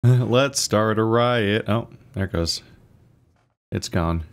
Let's start a riot. Oh, there it goes. It's gone.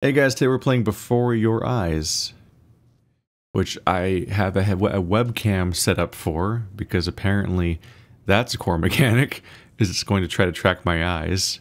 Hey guys, today we're playing Before Your Eyes. Which I have a, a webcam set up for, because apparently that's a core mechanic, is it's going to try to track my eyes.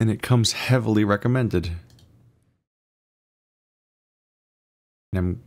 And it comes heavily recommended. And I'm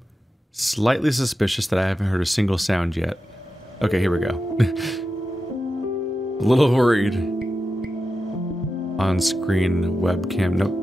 slightly suspicious that I haven't heard a single sound yet. Okay, here we go. a little worried. On-screen webcam. Nope.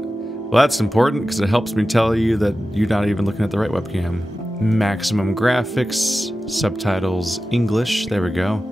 Well, that's important because it helps me tell you that you're not even looking at the right webcam. Maximum graphics, subtitles, English. There we go.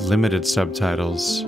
Limited subtitles.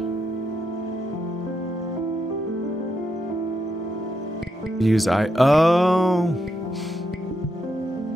Use I. Oh.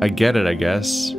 I get it, I guess.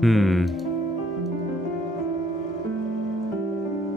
Hmm.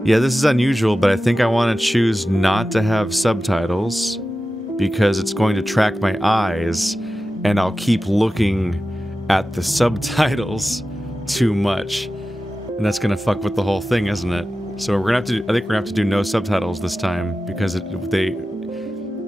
Yeah, this is unusual, but I think I want to choose not to have subtitles because it's going to track my eyes and I'll keep looking at the subtitles too much. And that's going to fuck with the whole thing, isn't it? So we're going to have to, I think we're going to have to do no subtitles this time because it, they,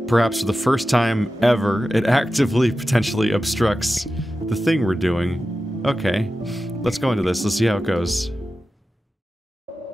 perhaps for the first time ever, it actively potentially obstructs the thing we're doing. Okay, let's go into this. Let's see how it goes.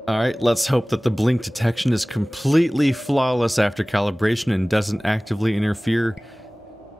Alright, let's hope that the blink detection is completely flawless after calibration and doesn't actively interfere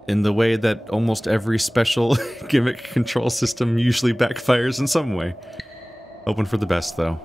in the way that almost every special gimmick control system usually backfires in some way. Open for the best, though.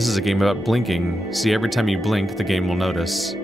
This is a game about blinking. See, every time you blink, the game will notice.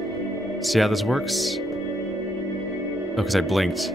See how this works? Oh, because I blinked.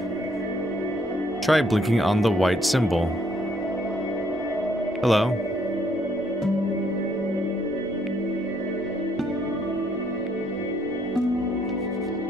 Try blinking on the white symbol. Hello.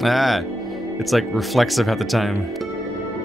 Ah! It's like reflexive at the time.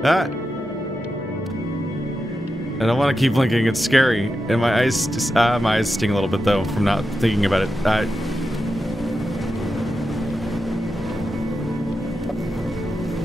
Ah! I don't want to keep blinking, it's scary. And my eyes, just, ah, my eyes sting a little bit though, from not thinking about it. I...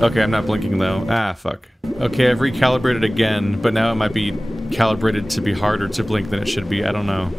Okay, I'm not blinking though. Ah, fuck. Okay, I've recalibrated again, but now it might be calibrated to be harder to blink than it should be, I don't know.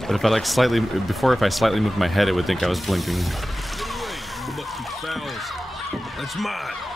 But if I like slightly, before if I slightly moved my head, it would think I was blinking. That's mine.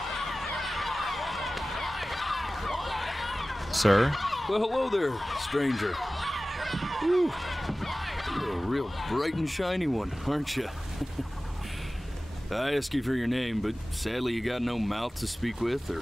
Sir? Well, hello there, stranger. Ooh, you're a real bright and shiny one, aren't you? I ask you for your name, but sadly you got no mouth to speak with, or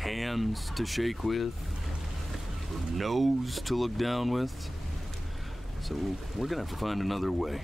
hands to shake with, or nose to look down with. So we're gonna have to find another way.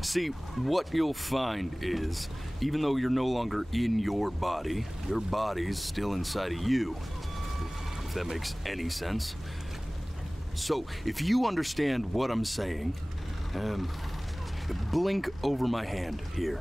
See, what you'll find is, even though you're no longer in your body, your body's still inside of you if that makes any sense. So, if you understand what I'm saying, um, blink over my hand here.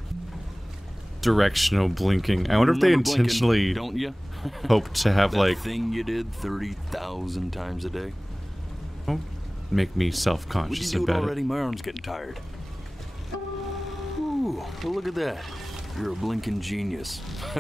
Directional blinking. I wonder if they intentionally blinking, don't you? hope to have like thing you did thirty thousand times a day. Don't make me self-conscious about it already? My arm's getting tired. Ooh, well look at that. You're a blinking genius.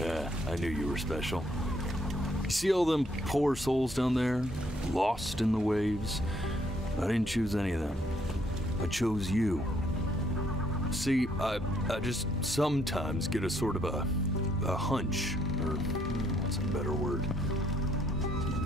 yeah, I knew you were special. See all them poor souls down there, lost in the waves? I didn't choose any of them. I chose you. See, I, I just sometimes get a sort of a, a hunch, or what's a better word?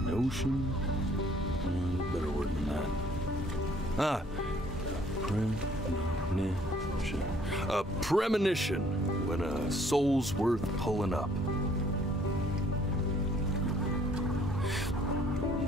Notion? Mm, better word than that. Ah, premonition. A premonition when a soul's worth pulling up.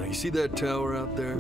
You see that tower out there?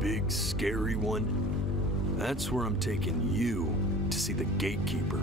Big, scary one? That's where I'm taking you to see the gatekeeper.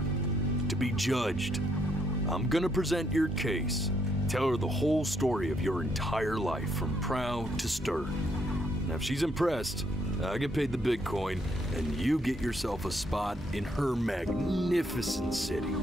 To be judged. I'm gonna present your case. Tell her the whole story of your entire life, from proud to stern. Now, if she's impressed, I get paid the Bitcoin, and you get yourself a spot in her magnificent city.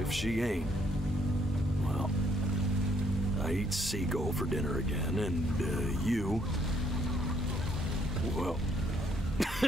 If she ain't, I eat seagull for dinner again, and uh, you. Well.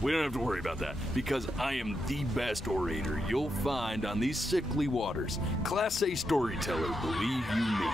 we don't have to worry about that because I am the best orator you'll find on these sickly waters. Class A storyteller, believe you me.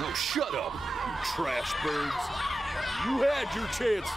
no, shut up, you trash birds. You had your chances.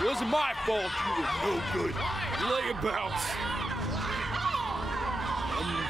It wasn't my fault you were no good. Layabouts.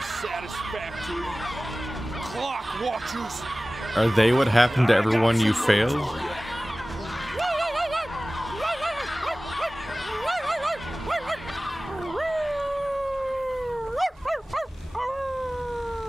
Unsatisfactory. Clock watchers. Are they what happened to everyone you failed?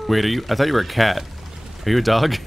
Wait, are you? I thought you were a cat. Are you a dog?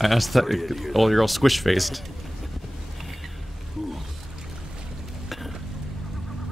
I asked that. Oh, you're all squish faced.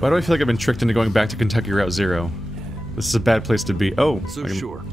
Why do I feel like I've been tricked into going back to Kentucky Route Zero? This is a bad place to be. Oh, so sure.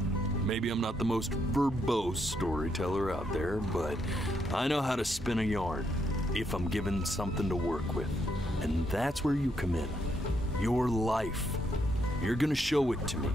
Maybe I'm not the most verbose storyteller out there, but I know how to spin a yarn if I'm given something to work with. And that's where you come in. Your life. You're gonna show it to me.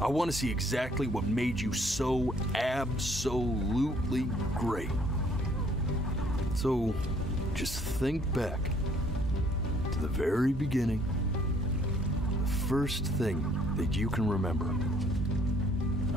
I want to see exactly what made you so absolutely great. So, just think back the very beginning, the first thing that you can remember.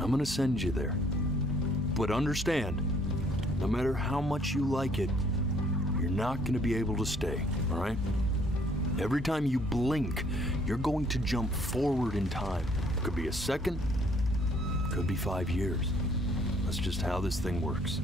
I'm gonna send you there. But understand, no matter how much you like it, you're not gonna be able to stay, all right? Every time you blink, you're going to jump forward in time. Could be a second, could be five years. That's just how this thing works.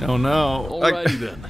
Oh no. Alrighty then.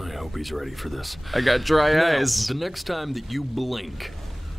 I hope he's ready for this. I got dry now, eyes. The next time that you blink,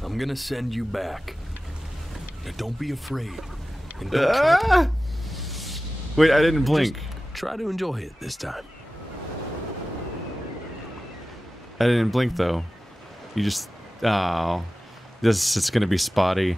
I'm gonna send you back. Now don't be afraid. And don't ah! try Wait, I didn't blink. try to enjoy it this time. I didn't blink though. You just oh, this it's gonna be spotty.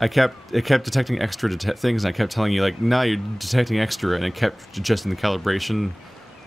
I kept it kept detecting extra det things, and I kept telling you like, "Nah, you're detecting extra," and it kept adjusting the calibration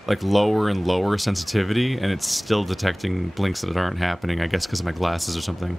like lower and lower sensitivity, and it's still detecting blinks that aren't happening. I guess because of my glasses or something.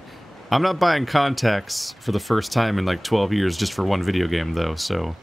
I'm not buying contacts for the first time in like 12 years just for one video game though, so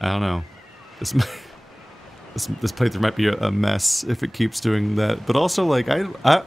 I don't know. This this, this playthrough might be a, a mess if it keeps doing that. But also like I, I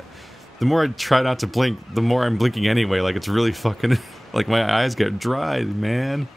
the more I try not to blink, the more I'm blinking anyway. Like it's really fucking like my eyes get dry, man.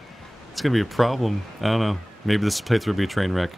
It's gonna be a problem. I don't know. Maybe this playthrough will be a train wreck.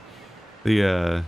The uh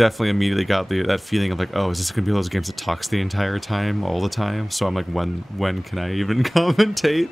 definitely immediately got the that feeling of like, oh, is this gonna be those games that talks the entire time, all the time? So I'm like, when when can I even commentate?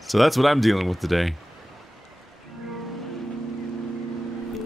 So that's what I'm dealing with today.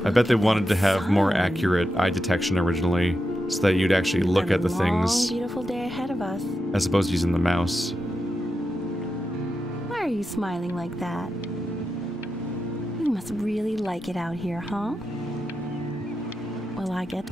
I bet they wanted to have more accurate eye detection originally, so that you'd actually look at the things. beautiful day ahead of us. As opposed to using the mouse. Why are you smiling like that? You must really like it out here, huh? Well, I get.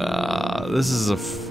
Uh, this is a f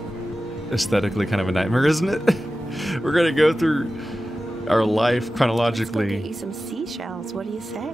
aesthetically kind of a nightmare, isn't it? We're gonna go through our life Let's go chronologically. get you some seashells. What do you say?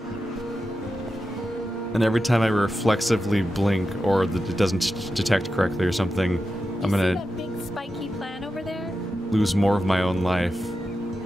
And every time I reflexively blink or that it doesn't detect correctly or something, I'm gonna that big spiky plant over there? lose more of my own life.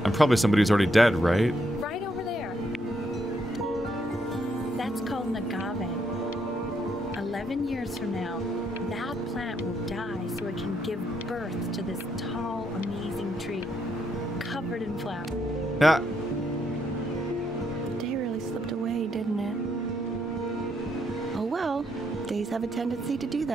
I'm probably somebody who's already dead, right?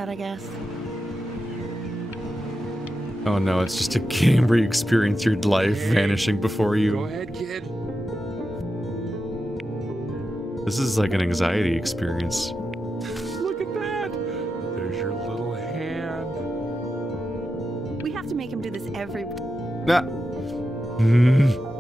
That, I guess. Oh no, it's just a game where you experience your life vanishing before Go you. ahead, kid. This is like an anxiety experience. Look at that. There's your little hand. We have to make him do this every. Nah. Hmm.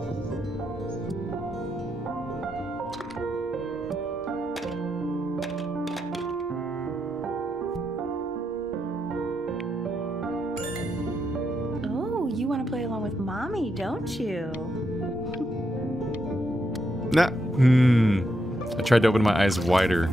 Tried to open my eyes wider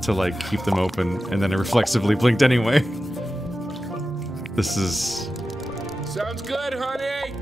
to like keep them open, and then it reflexively blinked anyway. this is. Sounds good, honey.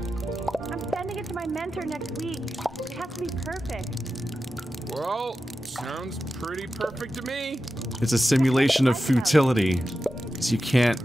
I'm sending it to my mentor next week. It has to be perfect. Well, sounds pretty perfect to me. It's a simulation of futility, because you can't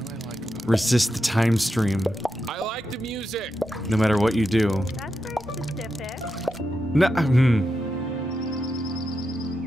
resist the time stream, I like the music. no matter what you do. That's very specific. No. Hmm.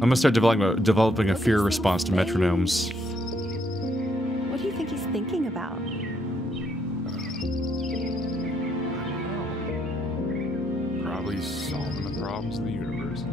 I'm gonna start developing a, developing a fear response to metronomes. What do you think he's thinking about? Probably solving the problems of the universe.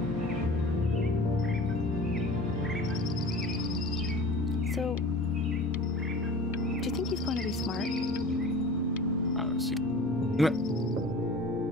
So, do you think he's going to be smart? Uh, see,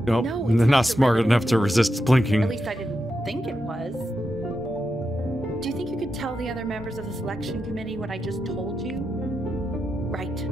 Nope, No, they're not not smart enough to resist blinking. At least I didn't think it other members of the selection committee what I just told you? Right.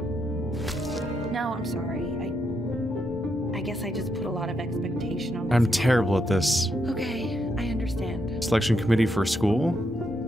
No, I'm sorry. I I guess I just put a lot of expectation on I'm terrible at this. Okay, I understand. Selection committee for school?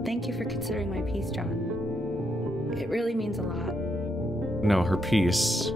Thank you for considering my piece, John. It really means a lot. No, her piece.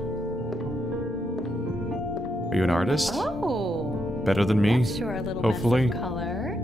Are you an artist? Oh, Better than me? sure a little hopefully. color.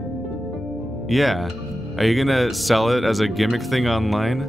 Yeah. Are you gonna sell it as a gimmick thing online?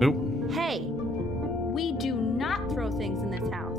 Nope. Hey, we do not throw things in this house.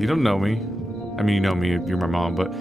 You don't know me. I mean, you know me, you're my mom, but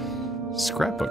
scrapbook.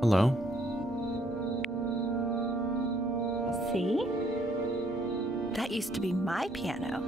Hello? See? That used to be my piano.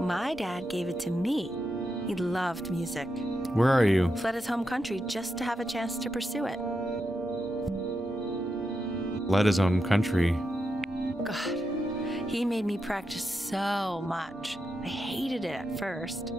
My dad gave it to me. He loved music. Where are you? Fled his home country just to have a chance to pursue it. Fled his own country. God, he made me practice so much. I hated it at first.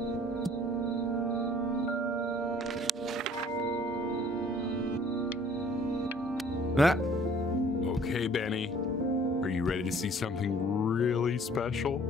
Ah, okay, Benny. Are you ready to see something really special?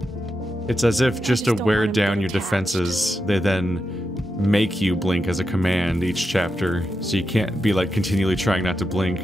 it's as if just to just don't wear want to down your attached. defenses, they then make you blink as a command each chapter, so you can't be like continually trying not to blink.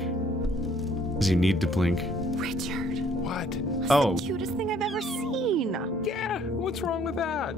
Because you need to blink. Richard, What? that's Oh. the cutest thing I've ever seen. Yeah, what's wrong with that?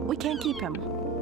We can't keep him,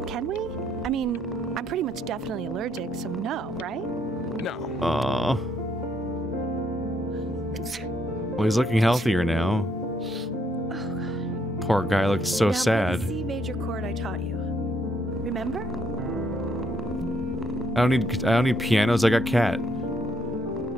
can we? I mean, I'm pretty much definitely allergic, so no, right? No. Aw. Well, he's looking healthier now. Oh, Poor guy looked so now sad. the C major chord I taught you. Remember? I don't need I don't need pianos. I got cat.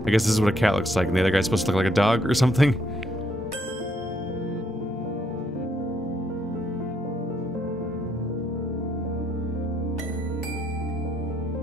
I guess this is what a cat looks like, and the other guy's supposed to look like a dog or something.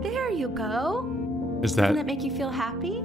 There you go. Is that? Doesn't that that make you feel happy?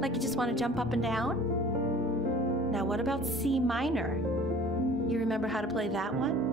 Like you just want to jump up and down? Now, what about C minor? You remember how to play that one?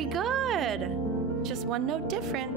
Very good. Just one note different.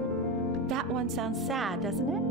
But that one sounds sad, doesn't it?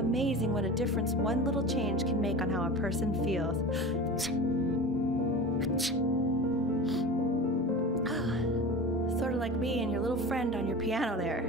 Amazing what a difference one little change can make on how a person feels. sort of like me and your little friend on your piano there.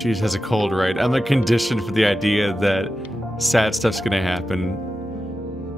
she just has a cold, right? I'm like conditioned for the idea that sad stuff's gonna happen.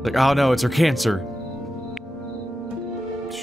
Like, oh no, it's her cancer.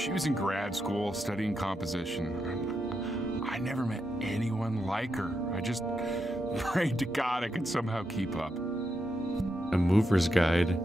She was in grad school studying composition. I never met anyone like her. I just prayed to God I could somehow keep up. A mover's guide.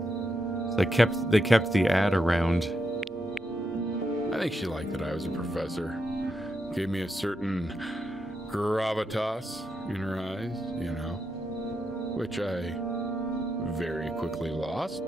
They kept they kept the ad around. I think she liked that I was a professor. Gave me a certain gravitas in her eyes, you know, which I very quickly lost.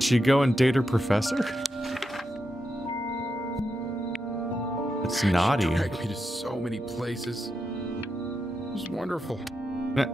She go and date her professor? It's naughty. She dragged me to so many places. It was wonderful. Eh.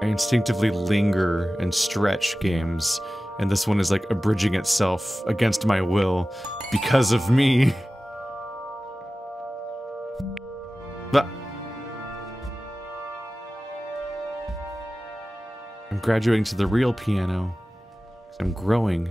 I instinctively linger and stretch games, and this one is like abridging itself against my will because of me. But I'm graduating to the real piano. I'm growing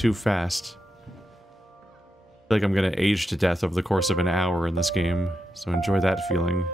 too fast. I feel like I'm gonna age to death over the course of an hour in this game, so enjoy that feeling.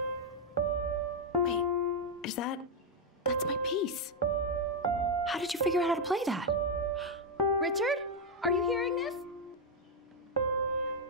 Wait, is that. That's my piece. How did you figure out how to play that? Richard, are you hearing this?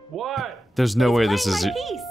What? There's no way this is. playing piece.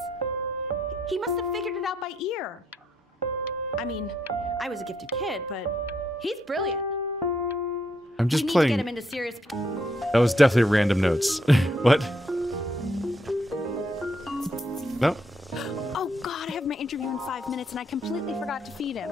He must have figured it out by ear. I mean, I was a gifted kid, but he's brilliant. I'm just playing. to get him into serious. That was definitely random notes. what? No. Oh God, I have my interview in five minutes, and I completely forgot to feed him.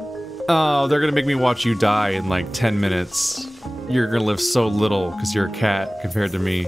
Oh, they're gonna make me watch you die in like 10 minutes. You're gonna live so little because you're a cat compared to me.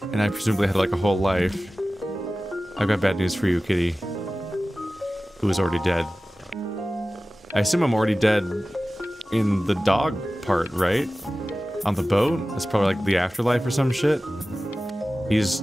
And I presumably had like a whole life. I've got bad news for you, kitty. Who is already dead. I assume I'm already dead in the dog part, right? On the boat? It's probably like the afterlife or some shit. He's.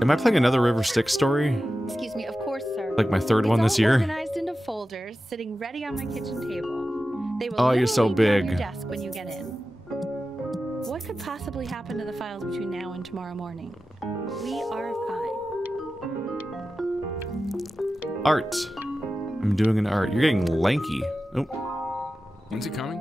Am I playing another River Styx story? Excuse me, of course, sir. Like my third It's one this year? Organized into folders, sitting ready on my kitchen table. They will Oh, you're so be on big. your desk when you get in. What could possibly happen to the files between now and tomorrow morning? We are fine. Art. I'm doing an art. You're getting lanky. Oh, When's he coming?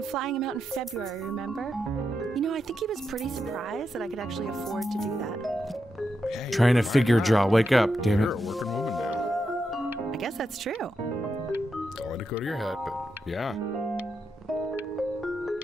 I'm flying him out in February, remember? You know, I think he was pretty surprised that I could actually afford to do that. Hey, trying to figure not? draw. Wake up, damn You're it. a working woman now. I guess that's true. Don't let it go to your head, but yeah.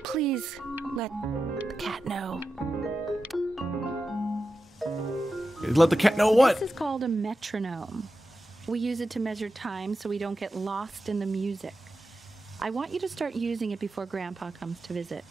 Please let the cat know. Let the cat know what? This is called a metronome. We use it to measure time so we don't get lost in the music. I want you to start using it before Grandpa comes to visit.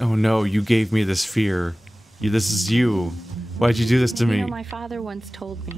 Oh no, you gave me this fear. You, this is you. Why'd you do this to You me? know, my father once told me,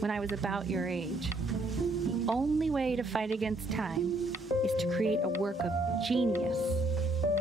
when I was about your age, the only way to fight against time is to create a work of genius,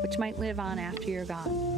which might live on after you're gone.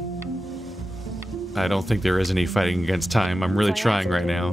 I don't think there is any fighting against time. I'm really So trying right now.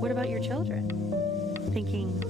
What about your children? Thinking,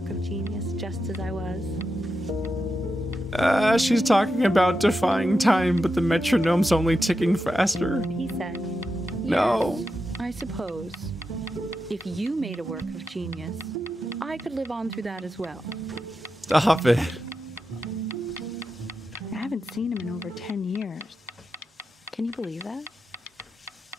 work of genius just as I was. Uh, she's talking about defying time, but the metronome's only ticking faster. He said, No. "Yes, I suppose. If you made a work of genius, I could live on through that as well. Stop it. I haven't seen him in over 10 years. Can you believe that?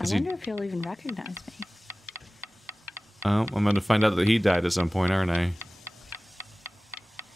I Is he- wonder if he'll even recognize me. Oh, I'm gonna find out that he died at some point, aren't I?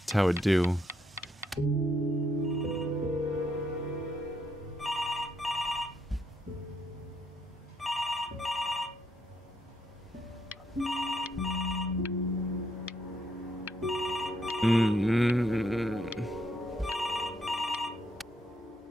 That's how it do. Mm.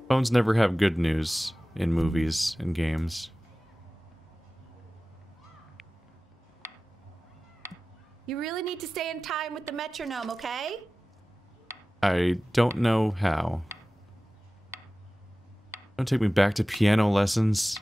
Phones never have good news in movies and games. You really need to stay in time with the metronome, okay? I don't know how. Don't take me back to piano lessons.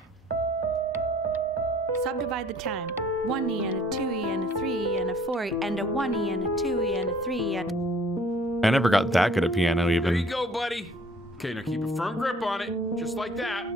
Subdivide the time. 1e and a 2e and a 3e and a 4e and a 1e and a 2e and a 3e and I never got that good at piano even. There you go, buddy. Okay, now keep a firm grip on it, just like that.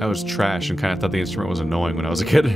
I was trash and kind of thought the instrument was annoying when I was a kid.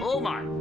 Oh my.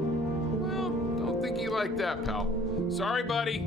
Well, don't you like that, pal. Sorry, buddy.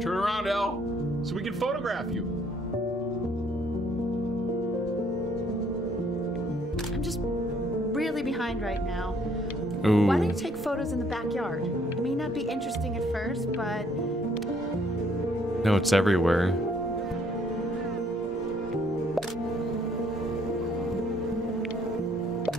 Turn around, L, so we can photograph you. I'm just really behind right now. Ooh. Why don't you take photos in the backyard? It may not be interesting at first, but No, it's everywhere.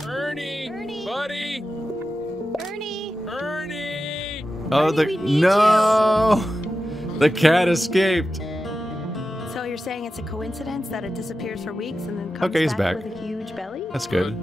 Ernie, Ernie. buddy, Oh, Ernie, the we need no! The cat escaped. so you're saying it's a coincidence that it disappears for weeks and then comes Okay, he's back, back. with a huge belly? That's good.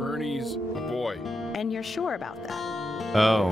Ernie's a boy. And you're sure about that? Oh,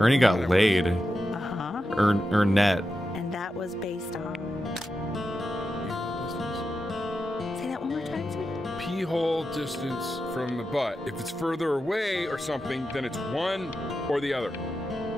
Ernie got laid. Uh-huh. Ern Ernette. And that was based on sweetie. Pee hole distance from the butt. If it's further away or something, then it's one or the other.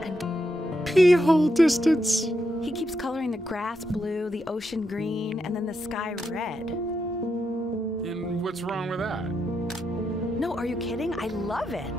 And Pee hole distance. He keeps coloring the grass blue, the ocean green, and then the sky red. And what's wrong with that? No, are you kidding? I love it.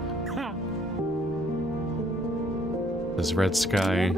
This red sky.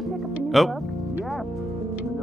Oh.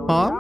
Mom?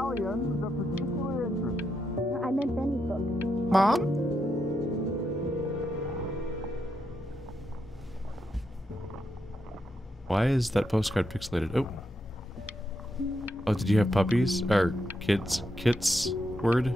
I meant Benny's book. Mom? Why is that postcard pixelated? Oh. Oh, did you have puppies? Or kids? Kits? Word?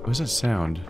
What was that sound?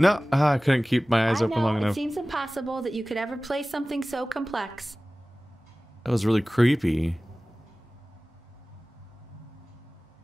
No, ah, I couldn't keep my eyes I open know, long it enough. seems impossible that you could ever play something so complex. That was really creepy.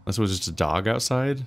Unless it was just a dog outside.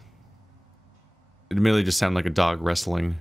It merely just sounded like a dog wrestling.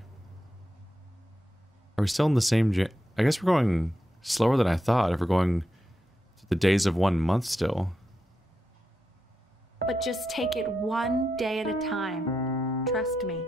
Are we still in the same I guess we're going slower than I thought if we're going to the days of one month still. But just take it one day at a time. Trust me.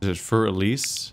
Is it for Elise?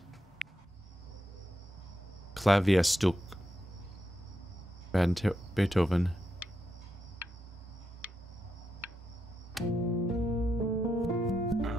Bante- Beethoven.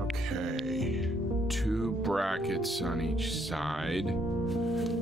Okay. Two brackets on each side.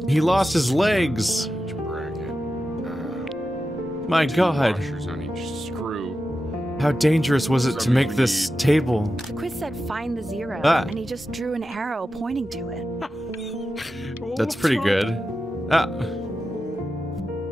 He lost his legs! Each bracket. Uh, My two god. washers on each screw. How dangerous was it to make this table? The quiz said find the zero, Ah. and he just drew an arrow pointing to it. That's pretty good. Ah.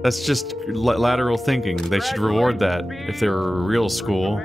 That's just lateral thinking. They should reward that if they were a real school.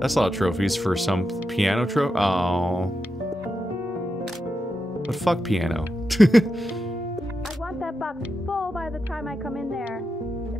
That's a lot of trophies for some piano trophy. Oh. But fuck piano. I want that box full by the time I come in there.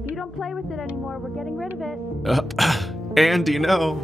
If you don't play with it anymore, we're getting rid of it. Uh, Andy, no.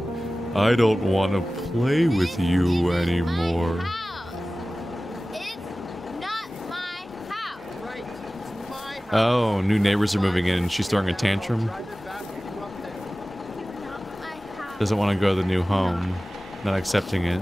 I don't want to play with you anymore. It's not my house. Right. It's my house. Oh, new neighbors are moving in and she's throwing a tantrum. Drive it back and you up there. Not my house. Doesn't want to go to the new home. Not accepting it.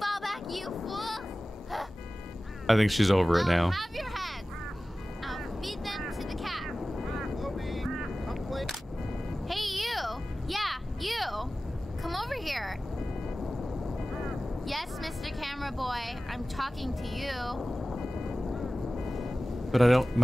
Fall back, you fool. I think she's over it now.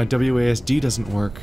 My WASD doesn't work.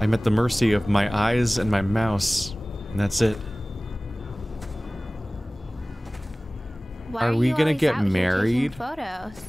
I'm at the mercy of my eyes and my mouse, and that's it. Why Are are, we gonna get out here taking married? Photos.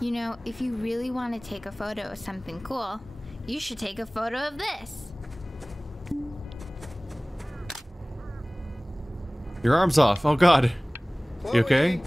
You know, if you really want to take a photo of something cool, you should take a photo of this. Your arm's off. Oh God. You okay?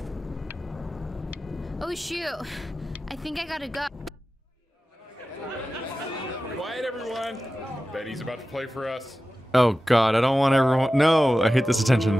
Oh shoot! I think I gotta go. Quiet, everyone. Betty's about to play for us. Oh God. I don't want everyone. No. I hate this attention.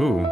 Ooh.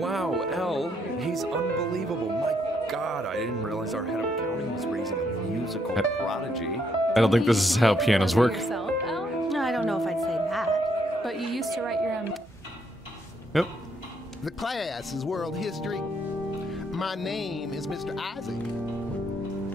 Wow, L, he's unbelievable. My God, I didn't realize our head of accounting was raising a musical prodigy. I don't think this is how pianos work. Yourself, No, I don't know if I'd say that. But you used to write your own. Yep. The class is world history. My name is Mr. Isaac.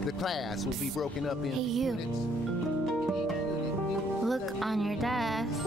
The class will be broken up in Hey, you. units. In each unit, we will Look on your desk.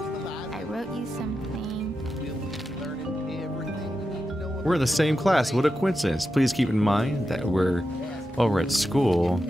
I wrote you something. We'll be learning everything we need to know We're in the same class. What a coincidence. Please keep in mind that we're while we're at school.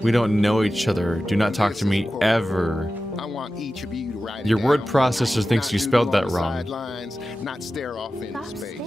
We don't know each other. Do not talk to me ever. I want each of you to write Your word processor thinks you spelled that wrong. Sidelines, not stare off into Stop space.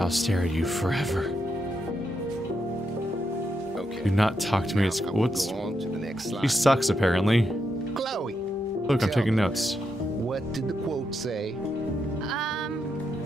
I'll stare at you forever. Okay. Do not talk to me Now at school. I will What's go on to the next he sucks apparently. Chloe, Look, I'm taking notes. what did the quote say? Um,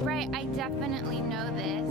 right, I definitely know this.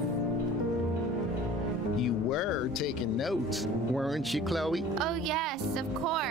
You were taking notes, weren't you, Chloe? Oh, yes, of course.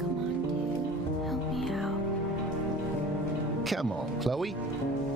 Come on, dude. Help me out. Come on, Chloe.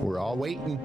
We're all waiting.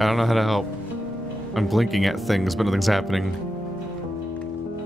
I don't know how to help. I'm blinking at things, but nothing's happening.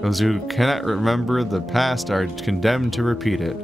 Those who cannot remember the past are condemned to repeat it.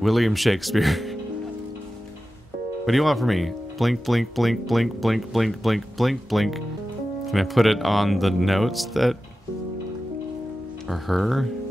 William Shakespeare. what do you want from me? Blink, blink, blink, blink, blink, blink, blink, blink, blink. Can I put it on the notes that are her?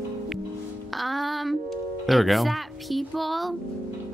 There we it's go. that people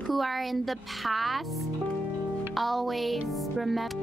who are in the past always remember.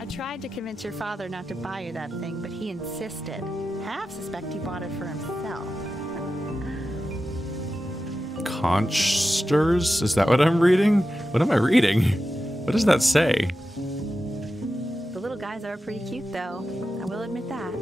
I tried to convince your father not to buy you that thing, but he insisted. Half suspect he bought it for himself. Conchsters? Is that what I'm reading? What am I reading? What does that say? The little guys are pretty cute, though. I will admit that.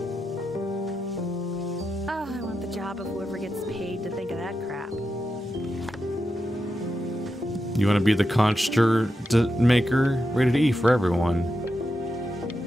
Oh, I want the job of whoever gets paid to think of that crap. You want to be the conchster maker? Rated E for everyone.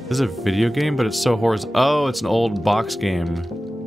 This is a video game, but it's so horizontal. Oh, it's an old box game.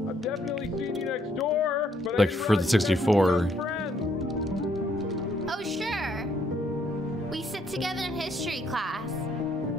I've definitely seen you next door, but Like for the 64. Oh, sure. We sit together in history class.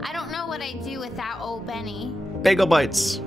I don't know what I'd do without old Benny. Bagel bites.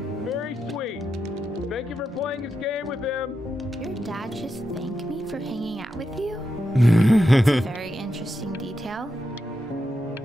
Playing this game with him. Your dad just thanked me for hanging out with you? That's a very interesting detail.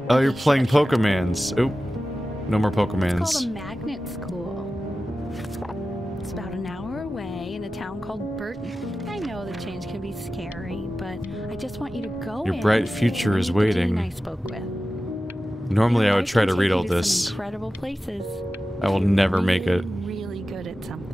Oh, you're playing Pokemans. Oop. No more It's called a magnet school. It's about an hour away in a town called Burton. I know the change can be scary, but I just want you to go Your in bright future is meet the dean waiting. I spoke with. Normally, I would try to read all this. Incredible places. I will never make it. Really good at something.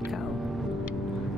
Friends.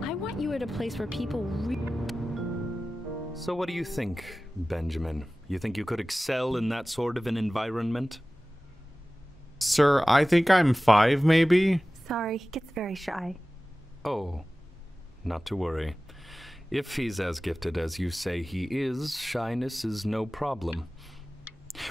I want you at a place where people really. So, what do you think, Benjamin? You think you could excel in that sort of an environment? Sir, I think I'm five, maybe? Sorry, he gets very shy. Oh, not to worry. If he's as gifted as you say he is, shyness is no problem.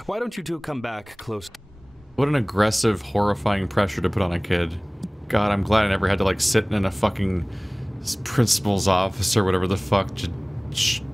Why don't you two come back close? What an aggressive, horrifying pressure to put on a kid. God, I'm glad I never had to, like, sit in a fucking principal's office or whatever the fuck to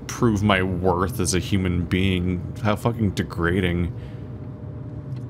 prove my worth as a human being. How fucking degrading.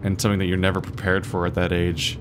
And something that you're never prepared for at that age.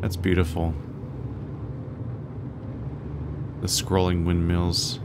That's beautiful. The scrolling windmills.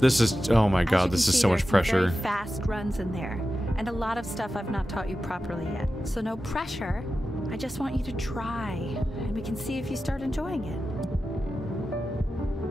This is, oh my god, this is so much pressure. Fast runs in there, and a lot of stuff I've not taught you properly yet. So no pressure. I just want you to try, and we can see if you start enjoying it.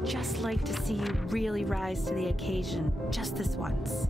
Just like to see you really rise to the occasion, just this once.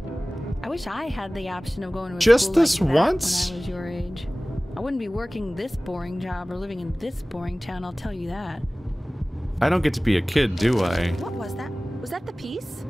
I wish I had the option of going to a Just this like once? when I was your age. I wouldn't be working this boring job or living in this boring town. I'll tell you that. I don't get to be a kid, do I? What was that? Was that the piece?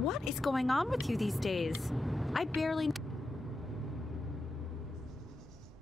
What is going on with you these days? I barely.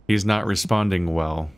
He's not responding well.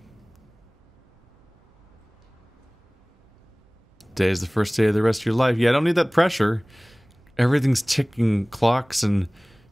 Today is the first day of the rest of your life. Yeah, I don't need that pressure. Everything's ticking clocks and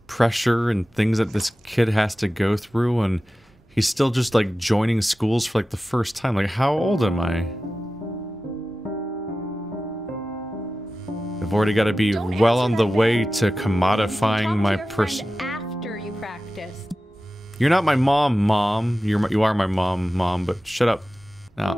pressure and things that this kid has to go through and he's still just like joining schools for like the first time. Like how old am I? I've already got to be well on the way to commodifying my person. After you practice. You're not my mom, mom. You're my, you are my mom, mom. But shut up. Now.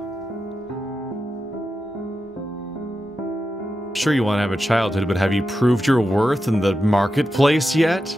Sure, you want to have a childhood, but have you proved your worth in the marketplace yet?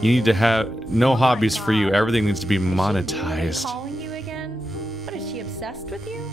You need to have no oh hobbies for you. Everything needs to be monetized. Calling you again? What is she obsessed with you?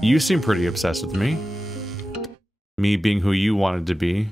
You seem pretty obsessed with me. Me being who you wanted to be.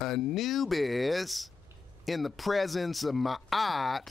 Anubis, in the presence of Ma'at,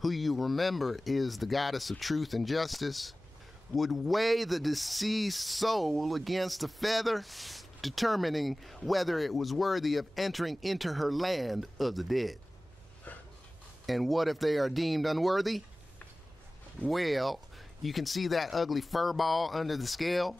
who you remember is the goddess of truth and justice, would weigh the deceased soul against a feather, determining whether it was worthy of entering into her land of the dead. And what if they are deemed unworthy? Well, you can see that ugly fur ball under the scale.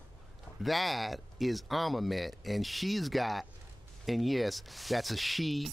That is Amamet, and she's got, and yes, that's a she.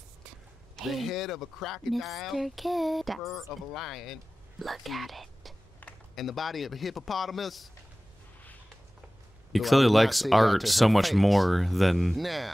the Hey, head of a crocodile, Mr. Kid. fur of a lion, Look at it. and the body of a hippopotamus. He clearly likes art so much face. more than Now,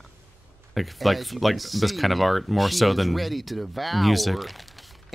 like like like can this kind of art more so than ready to music.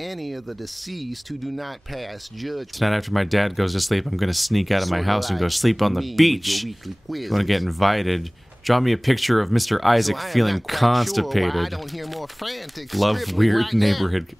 Any of the deceased who do not pass judgment. Tonight after my dad goes to sleep, I'm gonna sneak out of my house and go sleep on the me with your beach. you want to get invited, draw me a picture of Mr. Isaac So feeling not quite sure I constipated. don't hear more frantic Love weird right now. neighborhood.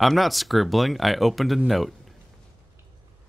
I'm not scribbling. I opened a note.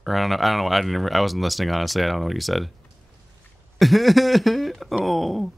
Or I don't know. I don't know. I didn't. I wasn't listening. Honestly, I don't know what you said. oh.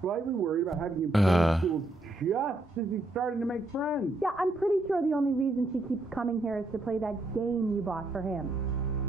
Slightly worried about having you Uh. school just as he's starting to make friends. Yeah, I'm pretty sure the only reason she keeps coming here is to play that game you bought for him.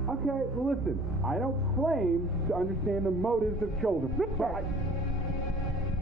Okay, well listen, I don't claim to understand the motives of children. But I,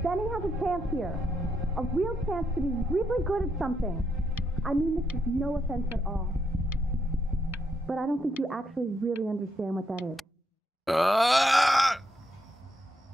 Benny has a chance here. A real chance to be really good at something. I mean this is no offense at all. But I don't think you actually really understand what that is. Ah!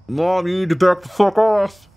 Mom, you need to back the fuck off.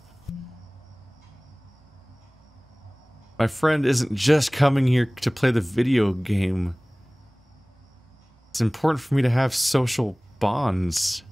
My friend isn't just coming here to play the video game. It's important for me to have social bonds.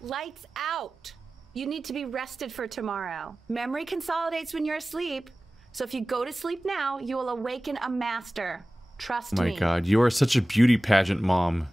Lights out. You need to be rested for tomorrow. Memory consolidates when you're asleep. So if you go to sleep now, you will awaken a master. Trust Oh my me. god, you are such a beauty pageant mom.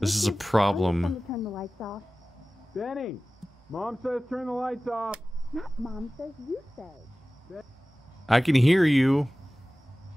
This is a problem. to turn the lights off. Benny, Mom says turn the lights off. Not mom says, you say. I can hear you.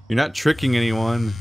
You're not tricking anyone.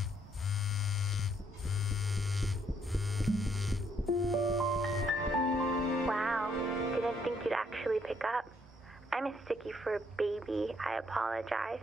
Wow, didn't think you'd actually pick up. I'm a sticky for a baby. I apologize.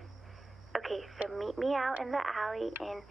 Okay, so meet me out in the alley and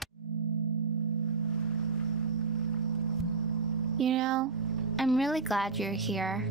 You know, I'm really glad you're here.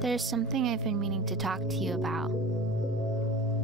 There's something I've been meaning to talk to you about.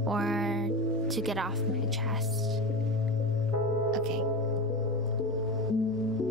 Or to get off my chest. Okay.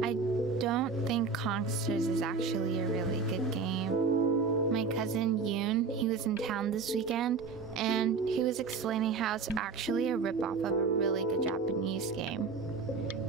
I don't think Kongsters is actually a really good game. My cousin Yoon, he was in town this weekend, and he was explaining how it's actually a ripoff of a really good Japanese game.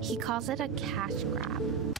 He calls it a cash grab.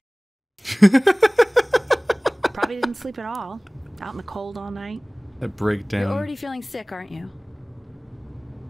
Probably didn't sleep at all. Out in the cold all night. That breakdown. You're already feeling sick, aren't you?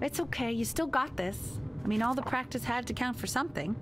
It's okay. You still got this. I mean, all the practice had to count for something.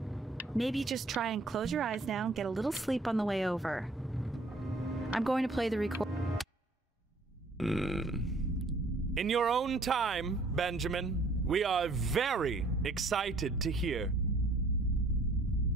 Maybe just try and close your eyes now and get a little sleep on the way over. I'm going to play the record. In your own time, Benjamin, we are very excited to hear.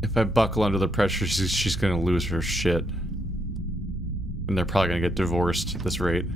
If I buckle under the pressure, she's, she's gonna lose her shit. And they're probably gonna get divorced at this rate.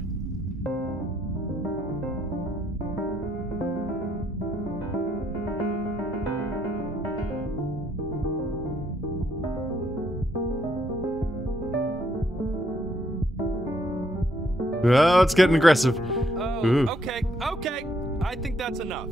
Oh, it's getting aggressive. Oh, okay, okay. I think that's enough.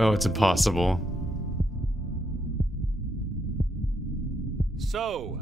Oh, it's impossible. So,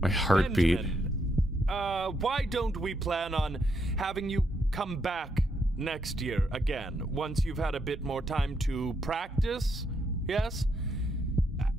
My heartbeat. Benjamin, uh, why don't we plan on having you come back next year again once you've had a bit more time to practice? Yes?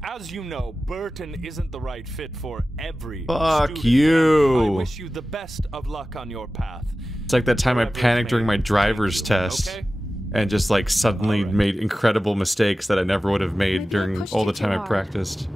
As you know, Burton isn't the right fit for every Fuck student, you. I wish you the best of luck on your path. It's like that time I panicked during my driver's test okay? and just like suddenly made incredible mistakes that I never would have made Maybe during all the too time I practiced.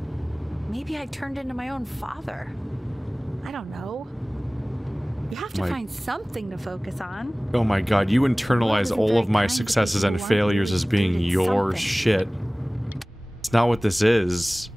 Maybe I turned into my own father. I don't know. You have to My- find something to focus on. Oh my god, you internalize all of my successes and failures as being your something. shit. It's not what this is.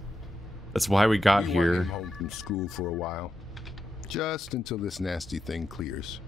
That's why we got We here. home from school for a while, just until this nasty thing clears.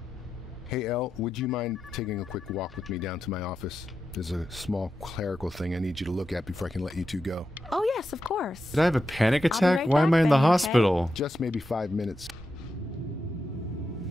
Hey, El, would you mind taking a quick walk with me down to my office? There's a small clerical thing I need you to look at before I can let you two go. Oh, yes, of course. Did I have a panic attack? right Why am I in the then, okay? hospital? Just maybe five minutes.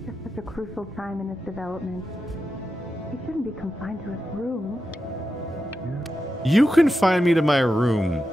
Just such a crucial time in his development. He shouldn't be confined to his room. You confine me to my room.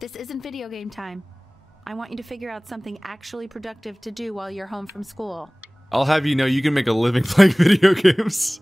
This isn't video game time. I want you to figure out something actually productive to do while you're home from school. I'll have you know you can make a living playing video games.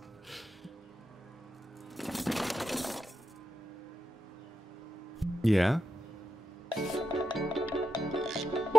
Yeah. Hi,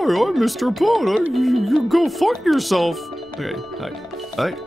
I'm Mr. Potter. You, you go fuck yourself. Okay, hi. Hi.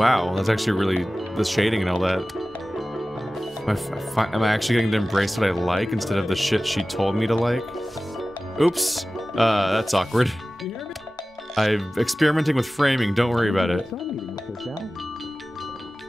Wow, that's actually really the shading and all that. Am I, am I actually getting to embrace what I like instead of the shit she told me to like? Oops. Uh, that's awkward. I'm experimenting with framing. Don't worry about it.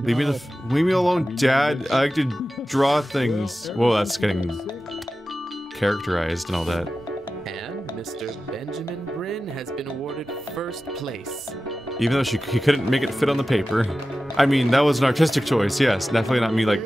Leave me the leave me alone, Dad. I like to draw things. Whoa, that's getting characterized and all that. And Mr. Benjamin Brynn has been awarded first place. Even though she he couldn't make it fit on the paper. I mean, that was an artistic choice. Yes, definitely not me like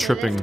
tripping.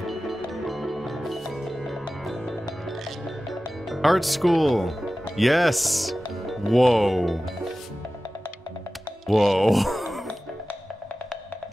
Art school. Yes. Whoa. Whoa.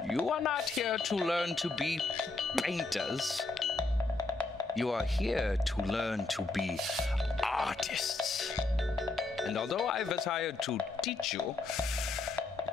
You are not here to learn to be painters. You are here to learn to be artists. And although I've hired to teach you,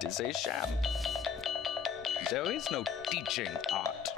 is a sham. There is no teaching art.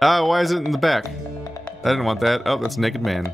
Ah, why is it in the back? I didn't want that. Oh, that's Naked Man.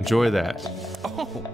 Enjoy that. Oh,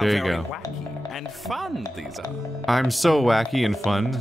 There you go. wacky and fun these are. I'm so wacky and fun.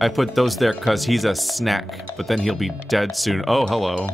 I put those there cause he's a snack, but then he'll be dead soon. Oh, hello.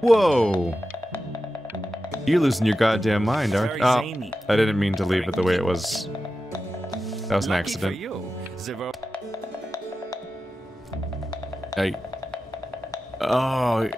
Whoa. You're losing your goddamn mind, aren't Very Oh. I didn't mean to leave it the way it was. That was an accident. Hey. Oh,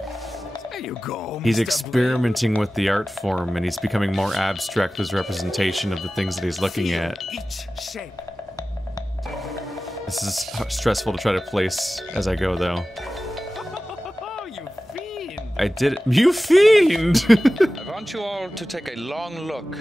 There you go. he's experimenting with the art form and he's becoming more abstract as representation of the things that he's looking at. Each shape. This is stressful to try to place as I go, though. I did it. You fiend! I want you all to take a long look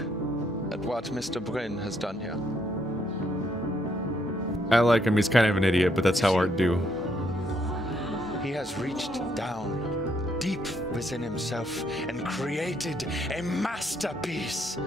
at what Mr. Brynn has done here. I like him. He's kind of an idiot, but that's how art do. He has reached down deep within himself and created a masterpiece.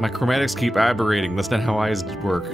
My chromatics keep aberrating. That's not how eyes work.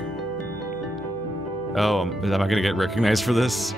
Oh, um, am I gonna get recognized for this?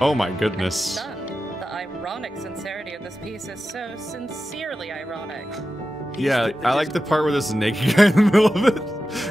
Oh my goodness. Stunned. The ironic sincerity of this piece is so sincerely ironic. Yeah, I like the part where there's a naked guy in the middle of it.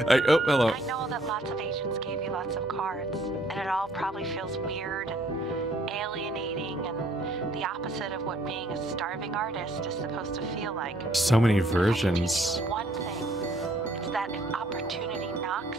I, oh, hello. I know that lots of agents gave you lots of cards, and it all probably feels weird and alienating and the opposite of what being a starving artist is supposed to feel like. So many versions. One thing is that if opportunity knocks,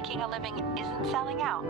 Making a living isn't selling out.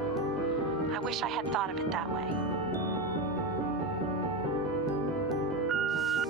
I wish I had thought of it that way.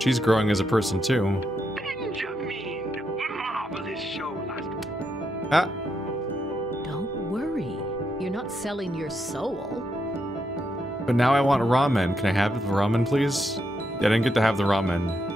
She's growing as a person too. Benjamin! Marvelous show last Ah, Don't worry. You're not selling your soul. but now I want ramen. Can I have the ramen, please? Yeah, I didn't get to have the ramen.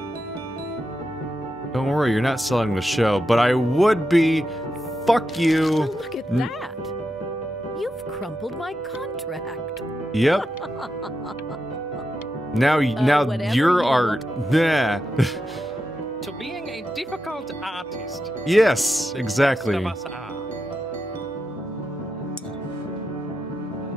Don't worry, you're not selling the show, but I would be. Fuck you. Look at that. You've crumpled my contract. Yep. Now, y- Uh, now whatever your you art. Yeah. To being a difficult artist. yes, exactly. Most of us are.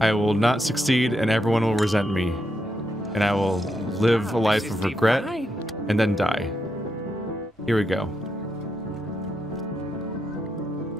I will not succeed, and everyone will resent me, and I will live a life of regret and then die. Here we go.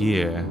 Yeah.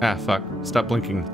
Ah, fuck. Stop blinking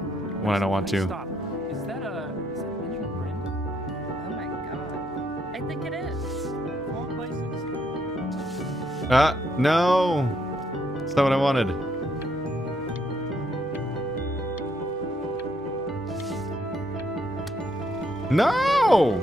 when I don't want to. Stop. Is that a is that Benjamin Brynn? Oh my god. I think it is. Ah, no! That's not what I wanted. No!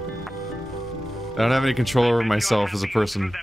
I don't have any control over myself as a person.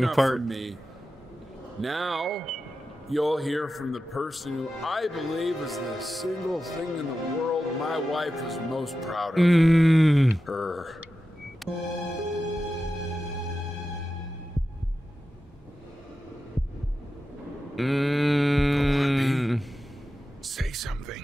Falling apart. from me. Now, you'll hear from the person who I believe is the single thing in the world my wife is most proud of. Mm. Her. Mm. Say something.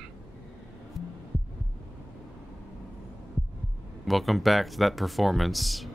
Welcome back to that performance.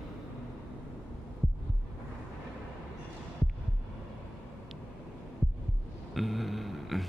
Mm.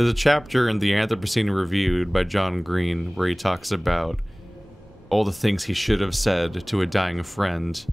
There's a chapter in the Anthropocene Reviewed by John Green where he talks about all the things he should have said to a dying friend,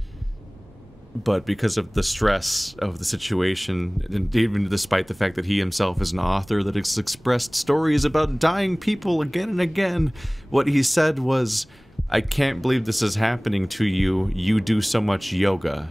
but because of the stress of the situation, and even despite the fact that he himself is an author that has expressed stories about dying people again and again, what he said was, I can't believe this is happening to you. You do so much yoga.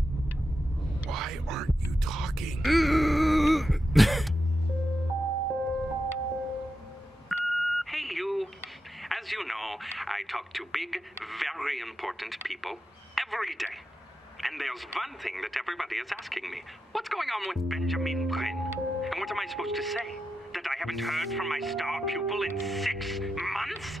Months?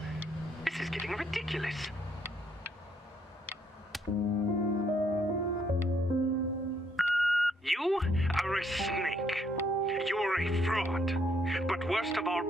This is getting ridiculous. You are a snake. You're a fraud. But worst of all,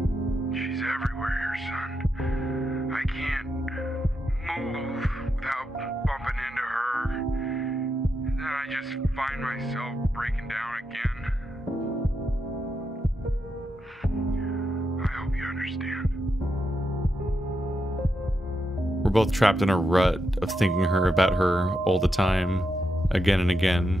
both trapped in a rut of thinking her about her all the time, again and again.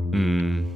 Hmm.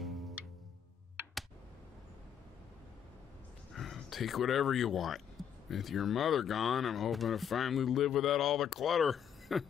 Take whatever you want. With your mother gone, I'm hoping to finally live without all the clutter.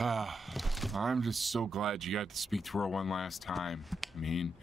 Ah, I'm just so glad you got to speak to her one last time. I mean,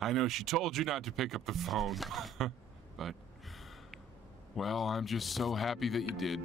I know she told you not to pick up the phone, but, well, I'm just so happy that you did.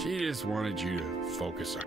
She just wanted you to focus on.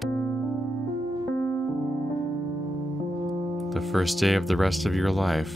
The first day of the rest of your life.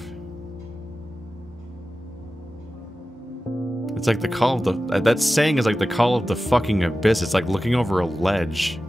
It's like the call of the. uh, That saying is like the call of the fucking abyss. It's like looking over a ledge.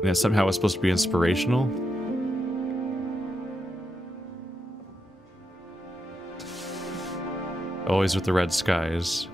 And it somehow it's supposed to be inspirational. Always with the red skies.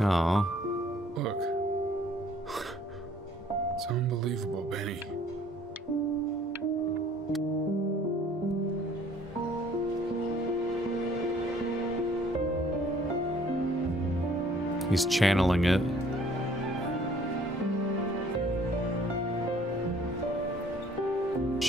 Aw.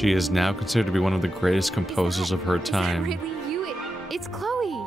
She is now considered to be one of the greatest composers of her time. Really, you? It, it's Chloe,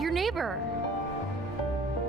your neighbor.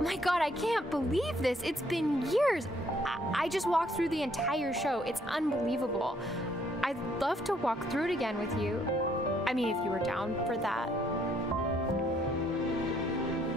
My God, I can't believe this. It's been years. I, I just walked through the entire show. It's unbelievable. I'd love to walk through it again with you. I mean, if you were down for that.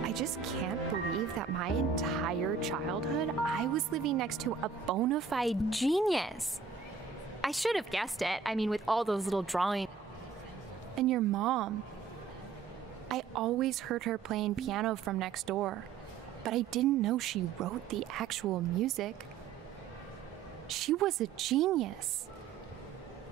I just can't believe that my entire childhood I was living next to a bona fide genius. I should have guessed it. I mean, with all those little drawings. And your mom. I always heard her playing piano from next door, but I didn't know she wrote the actual music. She was a genius.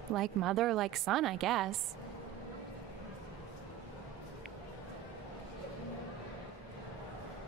Like mother, like son, I guess.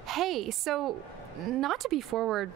Hey, so, not to be forward,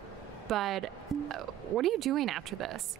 but uh, what are you doing after this?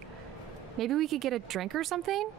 Maybe we could get a drink or something?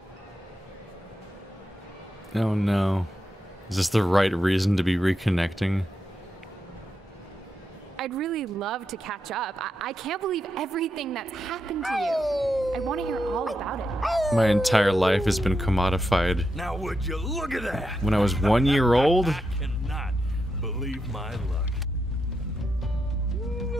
Oh no. Is this the right reason to be reconnecting? I'd really love to catch up. I, I can't believe everything that's happened to you. I want to hear all about it. My entire life has been commodified. Now would you look at that? When I was one year old, I Cannot believe my luck.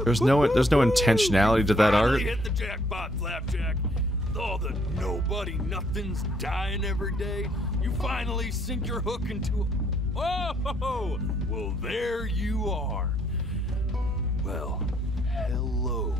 there's no there's no intentionality to that art. Finally hit the jackpot, Flapjack. All the nobody nothings dying every day. You finally sink your hook into. Oh, well there you are. Well, hello,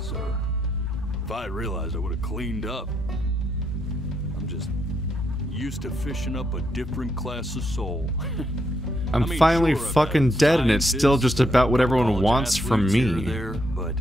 sir. If I realized, I would have cleaned up. I'm just used to fishing up a different class of soul. I'm I mean, finally sure, fucking dead, and it's still just about what everyone wants from athletes here or me. There, but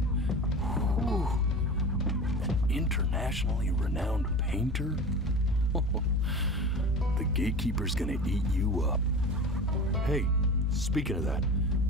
internationally renowned painter. the gatekeeper's gonna eat you up. Hey, speaking of that,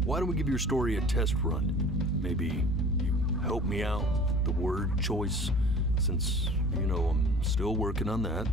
why don't we give your story a test run? Maybe you help me out the word choice, since you know I'm still working on that.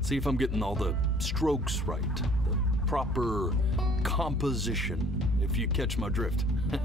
See if I'm getting all the strokes right, the proper composition, if you catch my drift.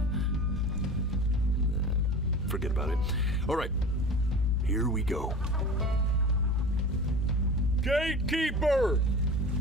Forget about it. All right, here we go. Gatekeeper!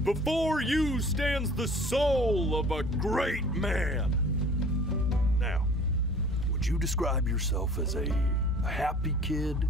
Before you stands the soul of a great man. Now, would you describe yourself as a, a happy kid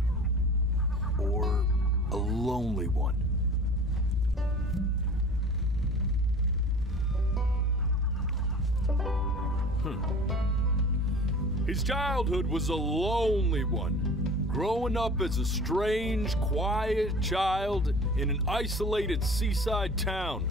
or a lonely one? Hmm. His childhood was a lonely one, growing up as a strange, quiet child in an isolated seaside town.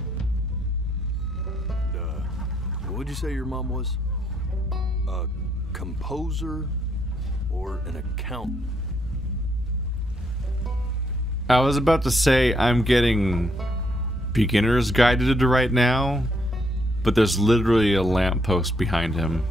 And, uh, what'd you say your mom was? A composer or an accountant? I was about to say I'm getting beginner's guided right now, but there's literally a lamppost behind him.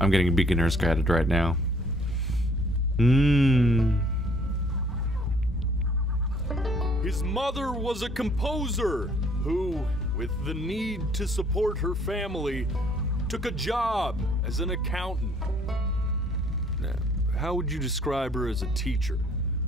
I'm getting beginner's guided right now. Mmm. His mother was a composer who, with the need to support her family, took a job as an accountant. Now, how would you describe her as a teacher?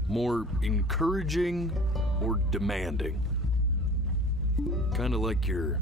More encouraging or demanding? Kind of like your.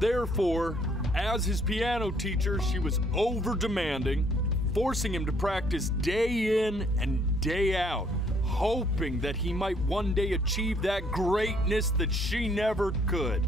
Therefore, as his piano teacher, she was over demanding, forcing him to practice day in and day out, hoping that he might one day achieve that greatness that she never could.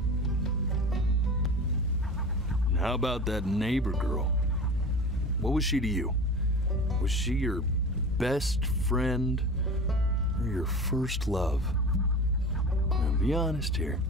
And how about that neighbor girl? What was she to you? Was she your best friend or your first love? Now, be honest here.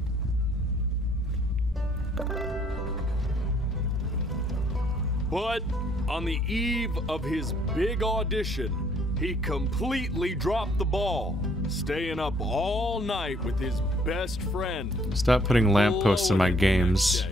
But on the eve of his big audition, he completely dropped the ball, staying up all night with his best friend. Stop putting lampposts in my games.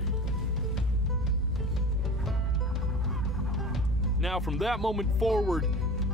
Now, from that moment forward,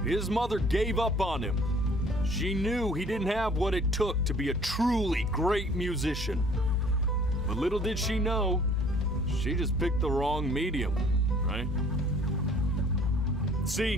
his mother gave up on him. She knew he didn't have what it took to be a truly great musician. But little did she know, she just picked the wrong medium, right? See,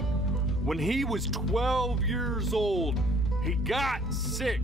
when he was 12 years old, he got sick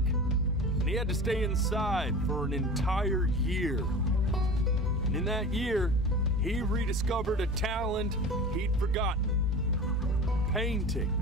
and he had to stay inside for an entire year. And in that year, he rediscovered a talent he'd forgotten painting.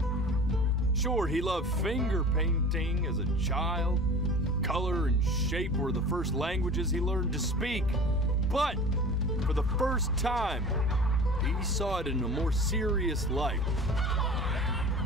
Sure, he loved finger painting as a child. Color and shape were the first languages he learned to speak. But for the first time, he saw it in a more serious light.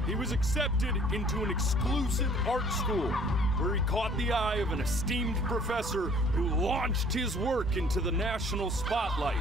He was accepted into an exclusive art school where he caught the eye of an esteemed professor who launched his work into the national spotlight.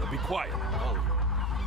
Now be quiet, all of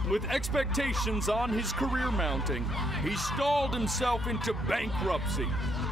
you. with expectations on his career mounting, he stalled himself into bankruptcy,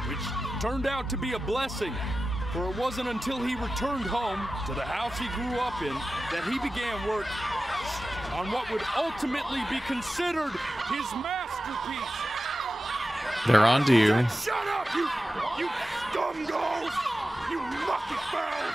which turned out to be a blessing. For it wasn't until he returned home to the house he grew up in that he began work on what would ultimately be considered his masterpiece. They're on to you. Shut up, you, you scumballs! You mucky fowls!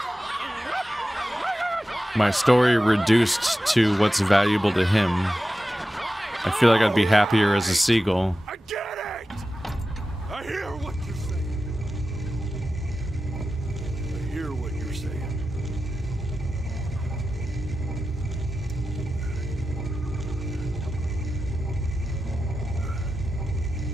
My story reduced to what's valuable to him. I feel like I'd be happier as a seagull.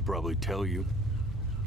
Should probably tell you.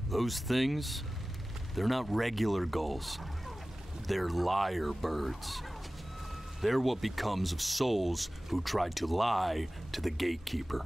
Those things, they're not regular gulls. They're liar birds. They're what becomes of souls who tried to lie to the gatekeeper.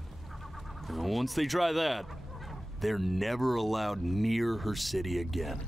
And once they try that, they're never allowed near her city again.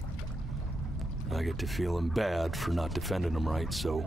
I get to feeling bad for not defending them right, so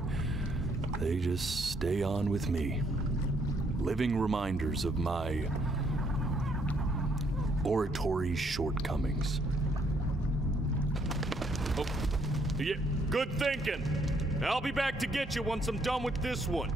they just stay on with me. Living reminders of my oratory shortcomings. Oh, yeah, good thinking. I'll be back to get you once I'm done with this one.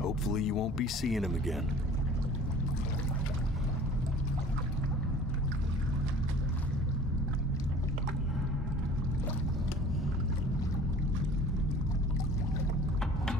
Hopefully you won't be seeing him again.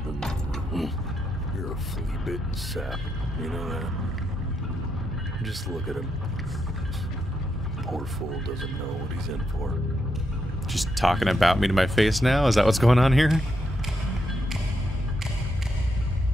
You're a flea-bitten sap. You know that? Just look at him. Poor fool doesn't know what he's in for. Just talking about me to my face now? Is that what's going on here?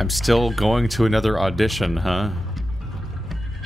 I'm still going to another audition, huh?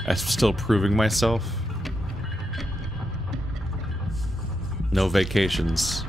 I'm still proving myself. No vacations.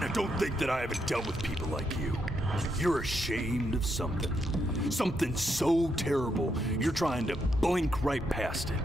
Now don't think that I haven't dealt with people like you. You're ashamed of something. Something so terrible, you're trying to blink right past it.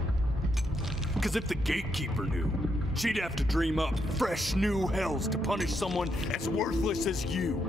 Because if the gatekeeper knew, she'd have to dream up fresh new hells to punish someone as worthless as you.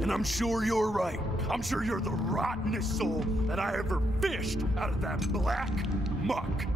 And I'm sure you're right. I'm sure you're the rottenest soul that I ever fished out of that black muck.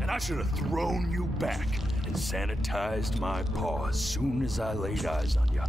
And I should have thrown you back and sanitized my paw as soon as I laid eyes on you.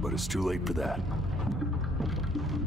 But it's too late for that.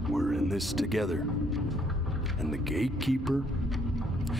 We're in this together. And the gatekeeper,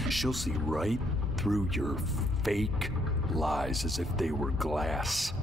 she'll see right through your fake lies as if they were glass.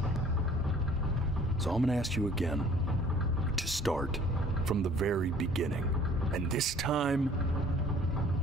So I'm gonna ask you again to start from the very beginning. And this time,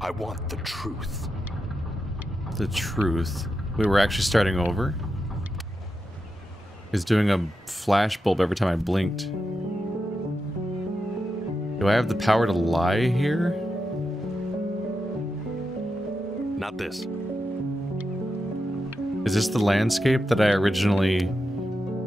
I want the truth. The truth. We were actually starting over? Is doing a flash bulb every time I blinked. Do I have the power to lie here? Not this. Is this the landscape that I originally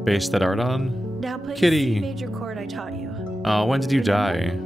based that art on? Now play Kitty. the major chord I taught you. Oh, when did you die?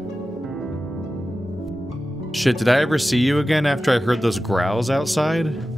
Shit, did I ever see you again after I heard those growls outside?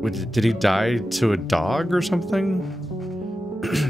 Would- Did he die to a dog or something?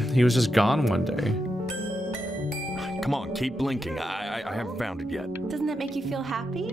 he was just gone one day. Come on, keep blinking. I, I, I haven't found it yet. Doesn't that make you feel happy?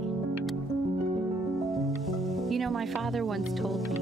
You know, my father once told me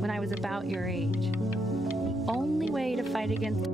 when I was about your age, the only way to fight against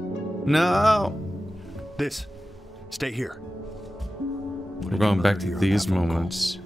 No! This. Stay here. We're going back to these moments.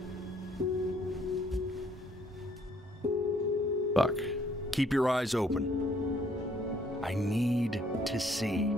Fuck. Keep your eyes open. I need to see.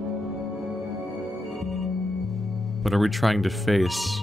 What are we trying to face?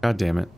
God damn it.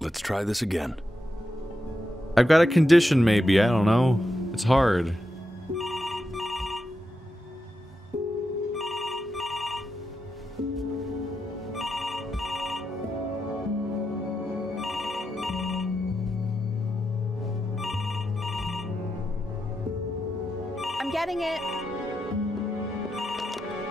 Let's try this again. I've got a condition maybe, I don't know. It's hard.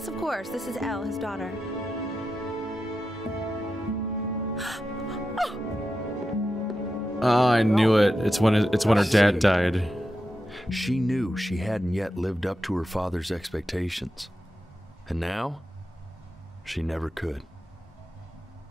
Yes, of course. This is Elle, his daughter. Oh, ah, I knew it. It's when it's when her dad died. She knew she hadn't yet lived up to her father's expectations. And now, she never could.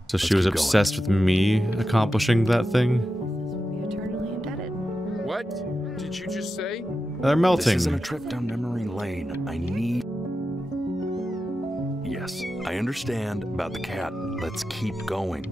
So she Let's was keep going. obsessed with me accomplishing that thing. What did you just say? They're melting. This isn't a trip down memory lane. I need. Yes, I understand about the cat. Let's keep going.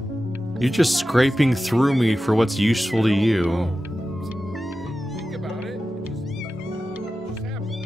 You're just scraping through me for what's useful to you. Think about it. It just, it just happened.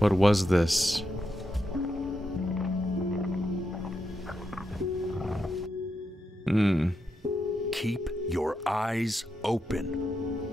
What was this? Hmm. Keep your eyes open.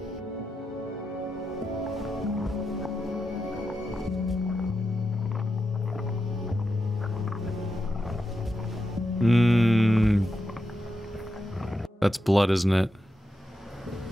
That's blood, isn't it?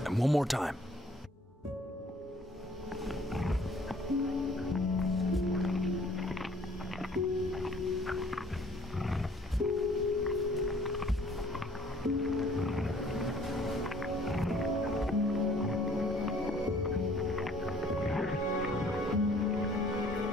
And one more time.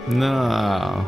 No.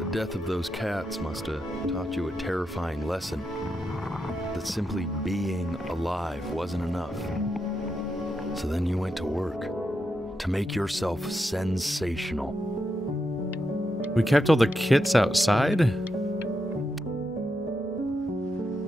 The death of those cats must have taught you a terrifying lesson. That simply being alive wasn't enough. So then you went to work to make yourself sensational. We kept all the kits outside?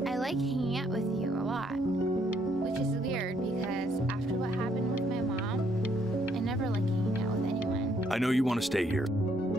I like hanging out with you a lot, which is weird because after what happened with my mom, I never like hanging out with anyone. I know you want to stay here.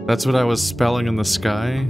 That's what I was spelling in the sky?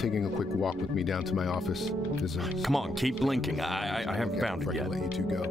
Taking a quick walk with me down to my office? There's a Come on, keep blinking. I, I, I haven't found it yet. let you two go.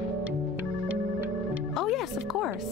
Oh, yes, of course.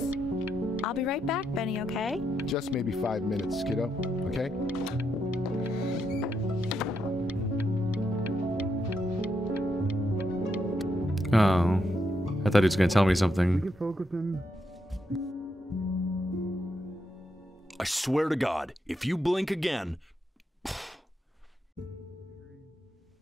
I'll be right back, Benny, okay? Just maybe five minutes, kiddo. Okay? Oh. I thought he was gonna tell me something. I swear to God, if you blink again,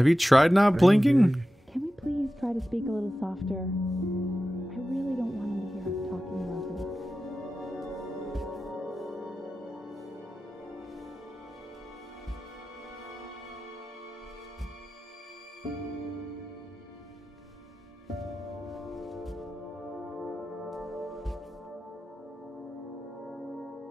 Have you tried not blinking? Can we please try to speak a little softer? I really don't want him to hear us talking about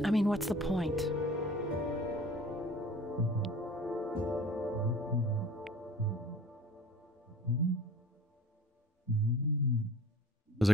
this. I mean, what's the point?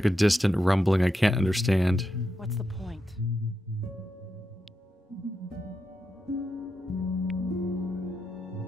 Like a distant rumbling I can't understand. What's the point?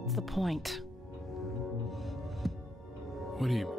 What's the point? What do you mean?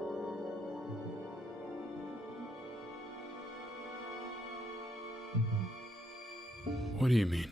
What do you mean?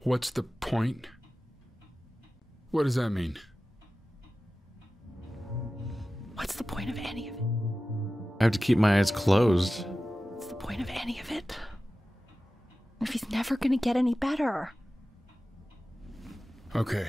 What's the point? What does that mean? What's the point of any of it? I have to keep my eyes closed. What's the point of any of it? If he's never gonna get any better. Okay.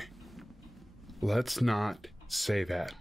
Let's not say that.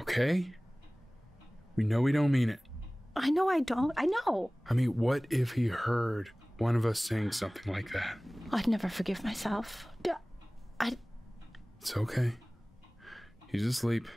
Okay? We know we don't mean it. I know I don't. I know. I mean, what if he heard one of us saying something like that? I'd never forgive myself. D- I. It's okay. He's asleep.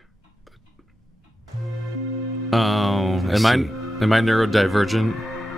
Oh, am I am I neurodivergent?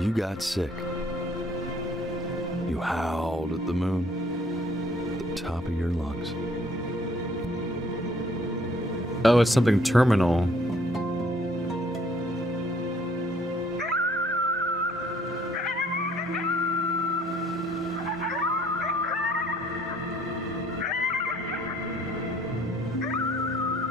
you got sick. You howled at the moon at the top of your lungs. Oh, it's something terminal.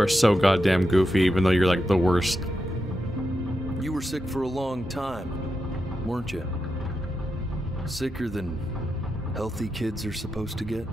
Are so goddamn goofy, even though you're like the worst. You were sick for a long time, weren't you? Sicker than healthy kids are supposed to get?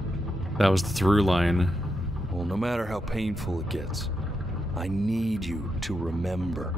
That was the through line. Well, no matter how painful it gets, I need you to remember.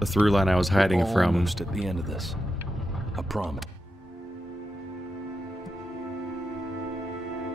The through line I was hiding We're from. Almost at the end of this. I promise.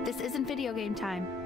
This isn't video game time.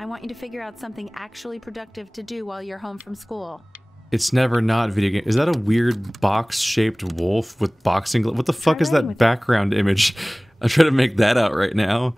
I want you to figure out something actually productive to do while you're home from school. It's never not video game. Is that a weird box-shaped wolf with boxing? What the fuck is that background image? I'm trying to make that out right now.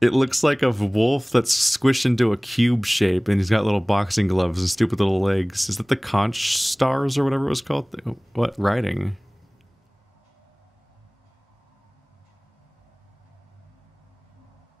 It looks like a wolf that's squished into a cube shape, and he's got little boxing gloves and stupid little legs. Is that the conch stars or whatever it was called? What writing?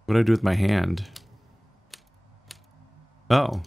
What do I do with my hand? Oh.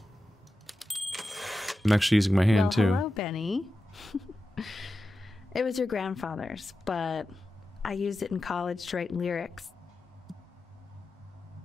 I'm actually using my hand well, too. Hello, Benny. it was your grandfather's, but I used it in college to write lyrics.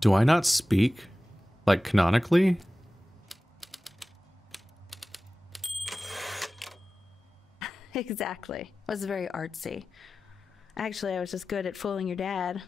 Do I not speak? Like canonically? exactly. It Was very artsy. Actually, I was just good at fooling your dad.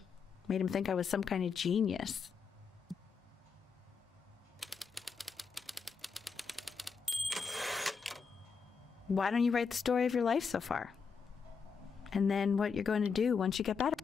Made him think I was some kind of genius. Why don't you write the story of your life so far? And then what you're going to do once you get better.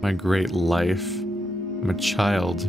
My great life. I'm a child.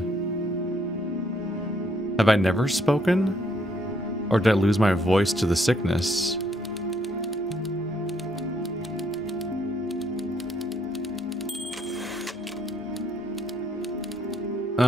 Have I never spoken? Or did I lose my voice to the sickness?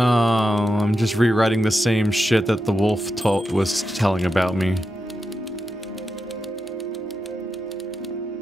Oh, I'm just rewriting the same shit that the wolf was telling about me.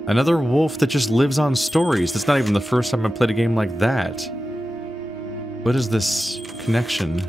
Another wolf that just lives on stories. That's not even the first time I played a game like that. What is this connection?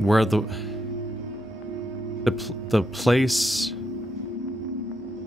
Where the... The, pl the place...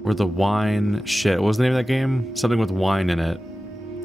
Where the wine... Shit, what was the name of that game? Something with wine in it.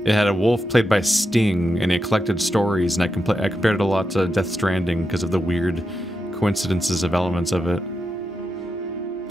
It had a wolf played by Sting, and it collected stories, and I, compl I compared it a lot to Death Stranding because of the weird coincidences of elements of it.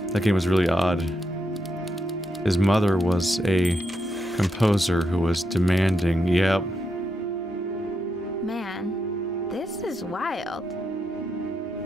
That game was really odd. His mother was a composer who was demanding, yep. Man, this is wild.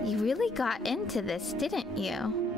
You really got into this, didn't you?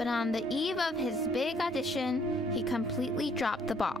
But on the eve of his big audition, he completely dropped the ball,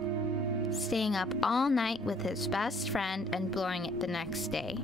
staying up all night with his best friend and blowing it the next day.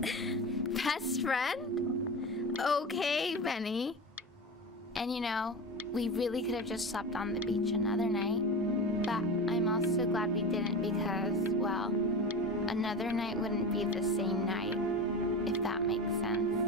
best friend? Okay, Benny. And you know, we really could have just slept on the beach another night. But I'm also glad we didn't because, well, another night wouldn't be the same night, if that makes sense.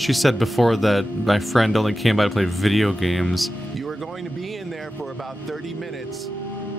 She said before that my friend only came by to play video games. You are going to be in there for about 30 minutes,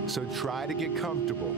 so try to get comfortable.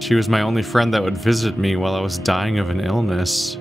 She was my only friend that would visit me while I was dying of an illness.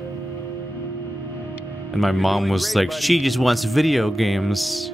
And my mom was like, she just wants video games.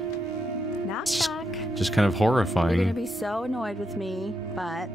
Knock knock. Just kind of horrifying. You're gonna be so annoyed with me, but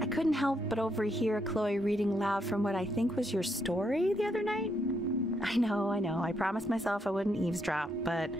I couldn't help but overhear Chloe reading loud from what I think was your story the other night. I know, I know. I promised myself I wouldn't eavesdrop, but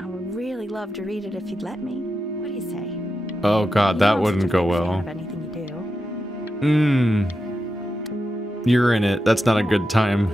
I would really love to read it if you'd let me. What do you say? Oh god, that You know wouldn't go well. Of anything you do. Mmm. You're in it. That's not a good time.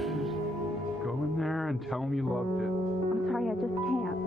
Go in there and tell him you loved it. I'm sorry, I just can't.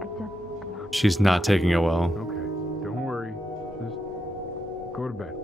I just. She's not taking it well. Okay, don't worry. Just go to bed.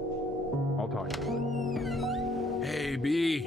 I'll talk to you. Hey, B.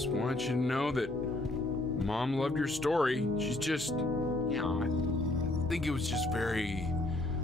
Just want you to know that Mom loved your story. She's just, you know, I think it was just very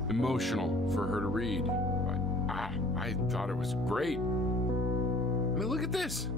emotional for her to read. But I, I thought it was great. I mean, look at this.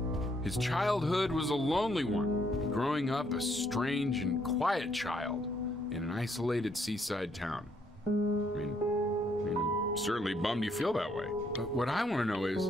His childhood was a lonely one, growing up a strange and quiet child in an isolated seaside town. I mean, I mean, certainly bummed you feel that way. But what I want to know is,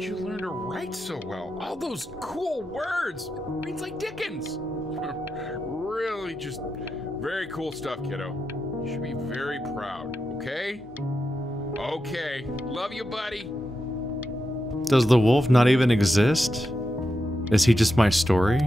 where'd you learn to write so well? All those cool words. Reads like Dickens. really, just very cool stuff, kiddo. You should be very proud. Okay? Okay. Love you, buddy. Does the wolf not even exist? Is he just my story?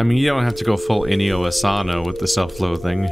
I mean, you don't have to go full Inio Asano with the self-loathing.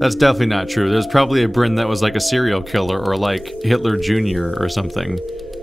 That's definitely not true. There's probably a Brynn that was like a serial killer or like Hitler Jr. or something.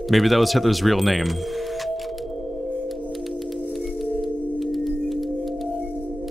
Maybe that was Hitler's real name.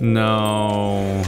No.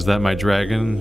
Is that my dragon?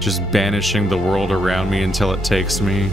Just banishing the world around me until it takes me.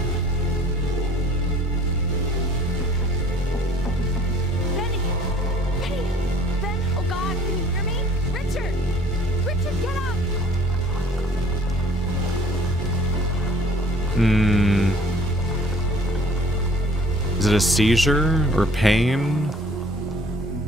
Seizure or pain?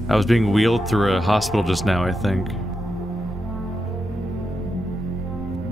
I was being wheeled through a hospital just now, I think.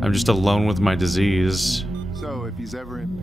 I'm just alone with my disease. So if he's ever in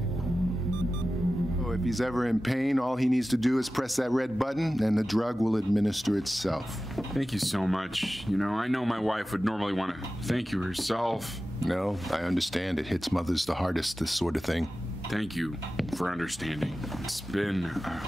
oh, if he's ever in pain, all he needs to do is press that red button and the drug will administer itself. Thank you so much. You know, I know my wife would normally want to thank you herself. No, I understand. It hits mothers the hardest, this sort of thing. Thank you for understanding. It's been uh,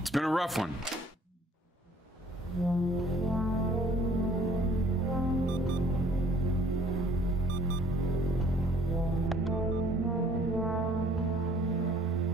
it's been a rough one.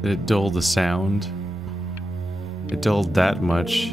Did it dull the sound? It dulled that much.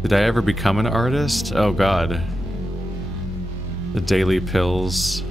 Did I ever become an artist? Oh god. The daily pills.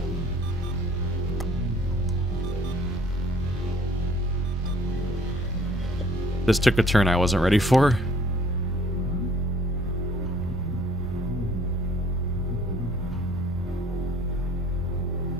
This took a turn I wasn't ready for.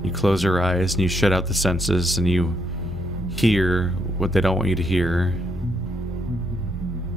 You close your eyes and you shut out the senses and you hear what they don't want you to hear.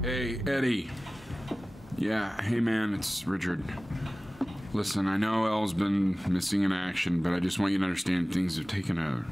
Hey, Eddie. Yeah, hey man, it's Richard. Listen, I know Elle's been missing in action, but I just want you to understand things have taken a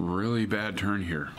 really bad turn here.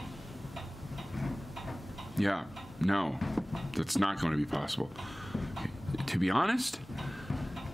Yeah, no, that's not going to be possible. To be honest,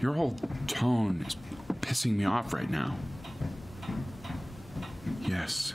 your whole tone is pissing me off right now. Yes,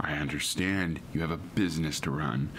I understand you have a business to run.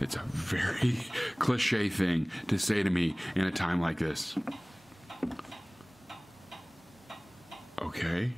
It's a very cliche thing to say to me in a time like this. Okay.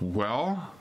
Well,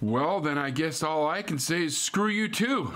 well, then I guess all I can say is screw you too.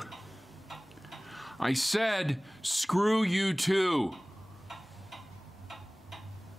I said screw you too.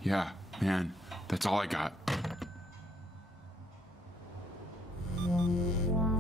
Yeah, man, that's all I got.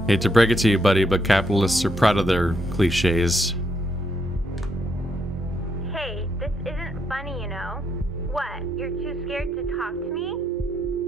Hate to break it to you, buddy, but capitalists are proud of their cliches. Hey, this isn't funny, you know. What? You're too scared to talk to me?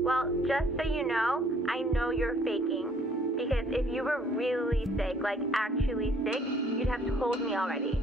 Well, just so you know, I know you're faking. Because if you were really sick, like actually sick, you'd have told me already.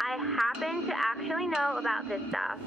I happen to actually know about this stuff.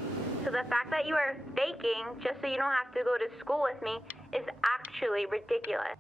So the fact that you are faking just so you don't have to go to school with me is actually ridiculous.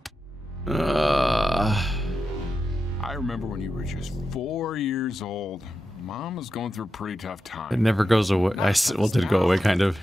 Uh, I remember when you were just four years old. Mom was going through a pretty tough time. it never goes away. I s- well, did go away, kind of.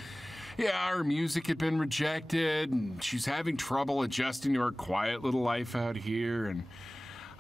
Yeah, her music had been rejected, and she's having trouble adjusting to her quiet little life out here. And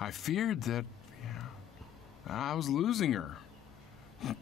I feared that, yeah, I was losing her.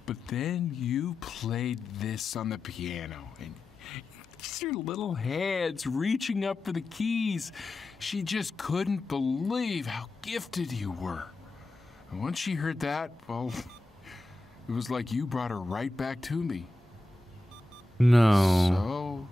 But then you played this on the piano, and just your little hands reaching up for the keys. She just couldn't believe how gifted you were. And once she heard that, well, it was like you brought her right back to me. No. So,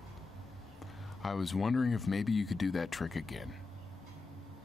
I was wondering if maybe you could do that trick again.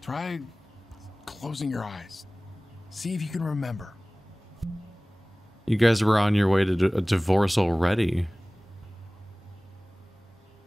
Try closing your eyes. See if you can remember. You guys were on your way to a divorce already.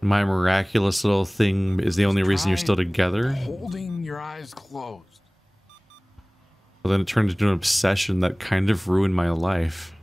My miraculous little thing is the only reason you're still together. Holding your eyes closed. But then it turned into an obsession that kind of ruined my life.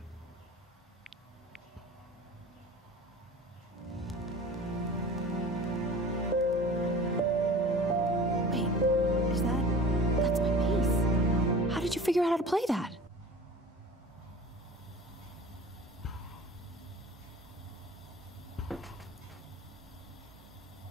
How did you figure out how to play that?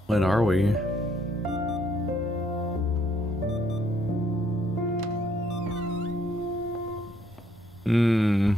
When are we? Hmm.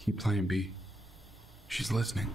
Keep playing, B. She's listening.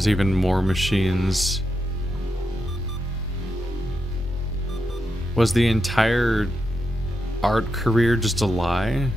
There's even more machines. Was the entire art career just a lie?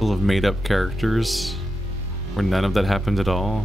Full of made up characters? Where none of that happened at all?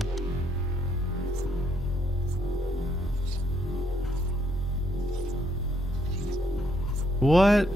What?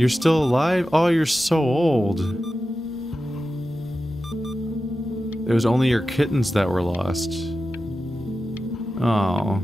You're still alive? Oh, you're so old. It was only your kittens that were lost. Oh.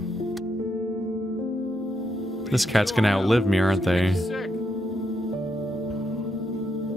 This cat's gonna outlive me, aren't they?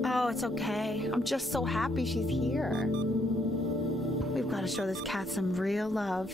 Oh, it's okay. I'm just so happy she's here. We've got to show this cat some real love.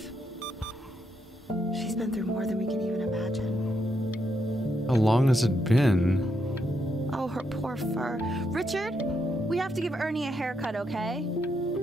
She's been through more than we can even imagine. How long has it been? Oh, her poor fur. Richard, we have to give Ernie a haircut, okay?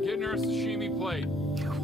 I'm getting her a sashimi plate.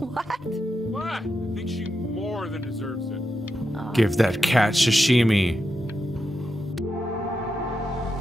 What? What? I think she more than deserves it. Give that cat sashimi.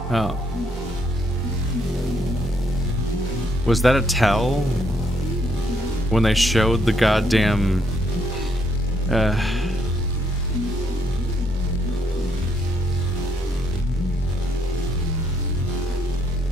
Oh. Was that a tell? When they showed the goddamn... Uh...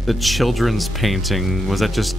The children's painting, was that just...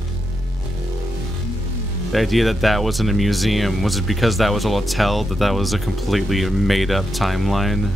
The idea that that was in a museum, was it because that was all a tell that that was a completely made up timeline?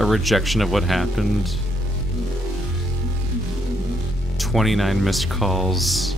A rejection of what happened? 29 missed calls.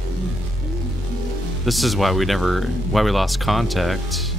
This is why we never, why we lost contact.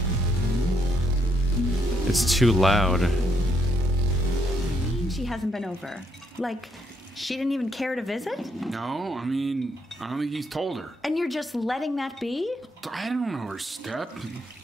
It's too loud. She hasn't been over. Like, she didn't even care to visit? No, I mean, I don't think he's told her. And you're just letting that be? I don't know her step.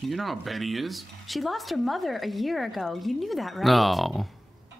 You know how Benny is. She lost her mother a year ago. You knew that, right? No.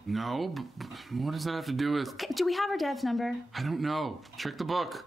No, but what does that have to do with? Okay, do we have her dad's number? I don't know. Check the book.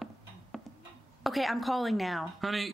Okay, I'm calling now. Honey.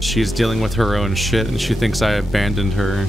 She's dealing with her own shit and she thinks I abandoned her.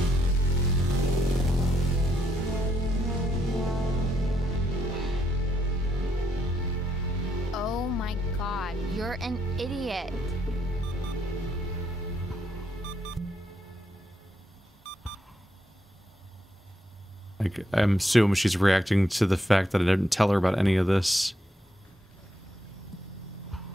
Like, I assume she's reacting to the fact that I didn't tell her about any of this.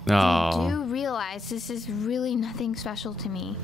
You do realize this is really nothing special to me.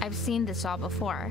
I've seen this all before.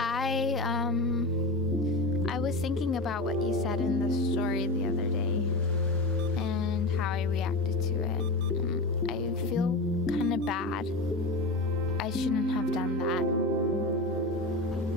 I, um, I was thinking about what you said in the story the other day and how I reacted to it. I feel kind of bad. I shouldn't have done that.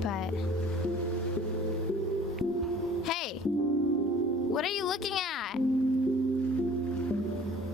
But. What are you looking at?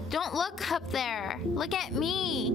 Don't look up there. Look at me.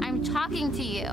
I'm talking to you.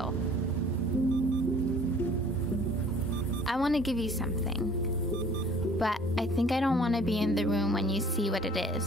I want to give you something. But I think I don't want to be in the room when you see what it is.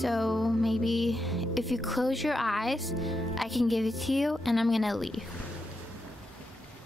So maybe if you close your eyes, I can give it to you and I'm going to leave.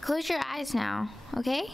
Close your eyes now, okay?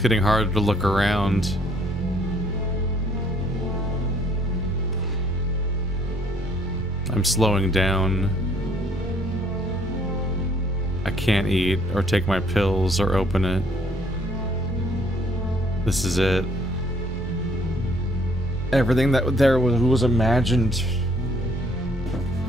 It's getting harder to look around. I'm slowing down. I can't eat or take my pills or open it. This is it. Everything that there was, was imagined.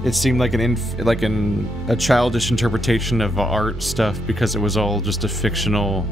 It seemed like an inf like an a childish interpretation of art stuff because it was all just a fictional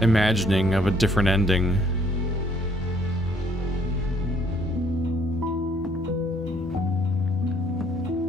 imagining of a different ending.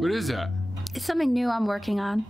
What is that? It's something new I'm working on.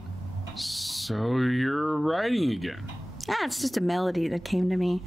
So you're writing again? Ah, it's just a melody that came to me.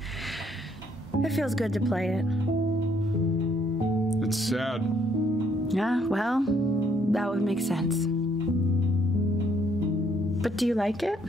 It feels good to play it. It's sad. Yeah, well, that would make sense. But do you like it?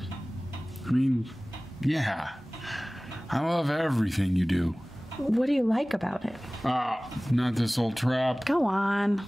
I mean, yeah. I love everything you do. What do you like about it? Ah, not this old trap. Go on.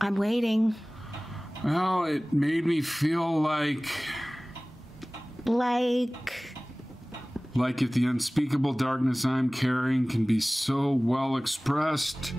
I'm waiting. Well, it made me feel like. Like. Like if the unspeakable darkness I'm carrying can be so well expressed.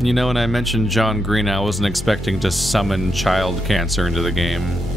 You know, when I mentioned John Green, I wasn't expecting to summon child cancer into the game.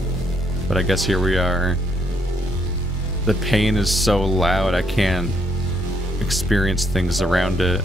But I guess here we are. The pain is so loud, I can't experience things around it.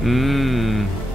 Mmm.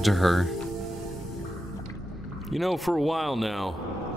Happened to her? You know, for a while now,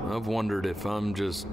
I've wondered if I'm just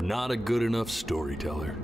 not a good enough storyteller.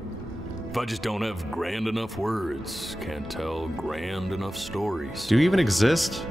If I just don't have grand enough words, can't tell grand enough stories. Do you even exist?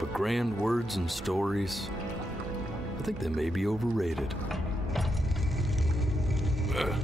But grand words and stories, I think they may be overrated. Ugh.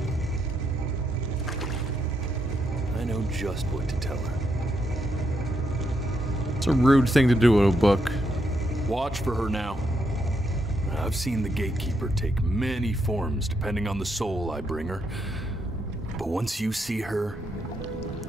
I know just what to tell her. It's a rude thing to do in a book. Watch for her now. I've seen the gatekeeper take many forms depending on the soul I bring her. But once you see her,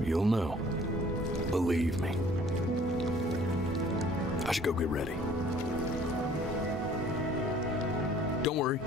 you'll know. Believe me. I should go get ready. Don't worry.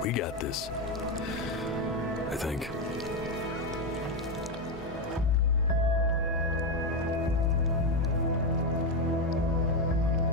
We got this. I think.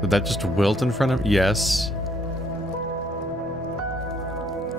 Did that just wilt in front of me? Yes.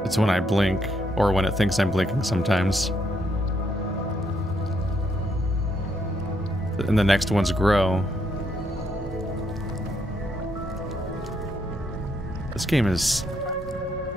It's when I blink, or when it thinks I'm blinking sometimes. And the next ones grow. This game is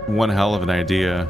one hell of an idea.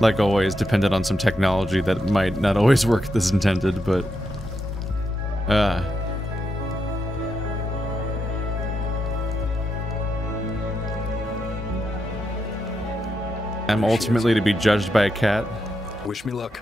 Like always, dependent on some technology that might not always work as intended, but... Uh... I'm ultimately to be judged by a cat. Wish me luck.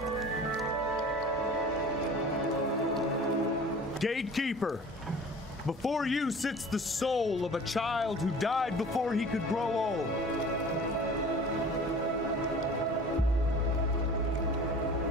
Gatekeeper, before you sits the soul of a child who died before he could grow old.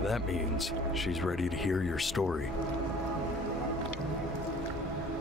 That means she's ready to hear your story.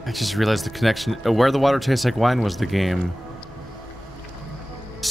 I just realized the connection. uh, Where the water tastes like wine was the game.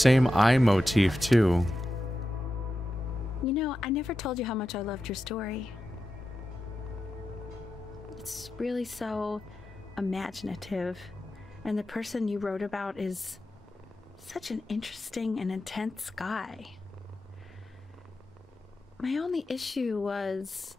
Same eye motif, too. you know, I never told you how much I loved your story. It's really so imaginative. And the person you wrote about is such an interesting and intense guy. My only issue was.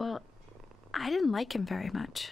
Well, I didn't like him very much.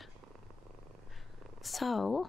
So,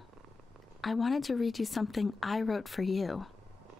I wanted to read you something I wrote for you.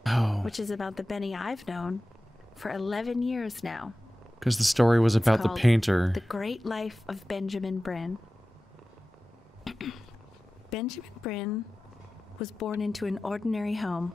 Oh. Which is about the Benny I've known for 11 years now. Because the story was about the painter. The Great Life of Benjamin Brynn. Benjamin Brynn was born into an ordinary home,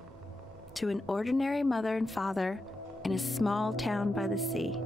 to an ordinary mother and father in a small town by the sea.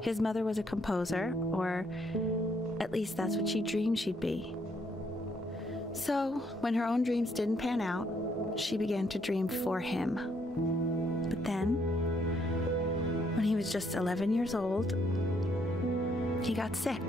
His mother was a composer, or at least that's what she dreamed she'd be. So, when her own dreams didn't pan out, she began to dream for him. But then, when he was just 11 years old, he got sick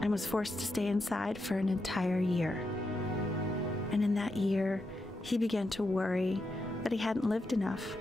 and was forced to stay inside for an entire year. And in that year, he began to worry that he hadn't lived enough.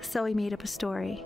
So he made up a story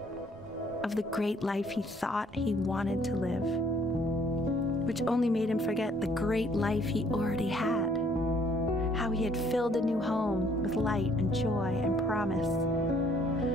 of the great life he thought he wanted to live, which only made him forget the great life he already had. How he had filled a new home with light and joy and promise.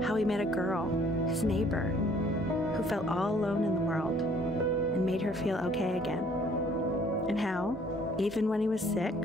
How he met a girl, his neighbor, who felt all alone in the world and made her feel okay again. And how, even when he was sick,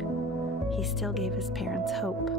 he still gave his parents hope.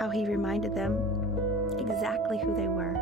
How he reminded them exactly who they were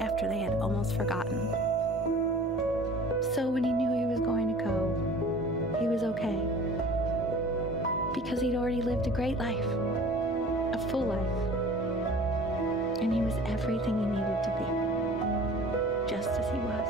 after they had almost forgotten. So when he knew he was going to go, he was okay. Because he'd already lived a great life, a full life. And he was everything he needed to be, just as he was.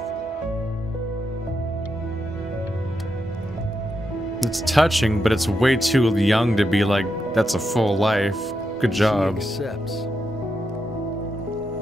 It's touching, but it's way too young to be like, that's a full life. Good job. She accepts.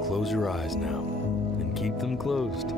Close your eyes now and keep them closed.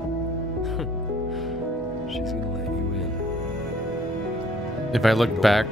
If I look back,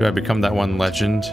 do I become that one legend?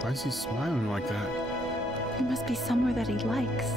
Why is he smiling like that? It must be somewhere that he likes.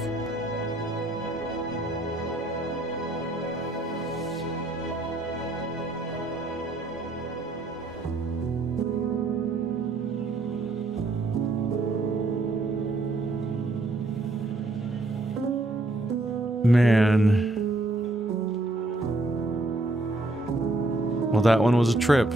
One was a trip.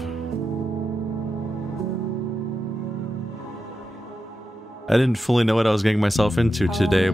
I didn't fully know what I was getting myself into today.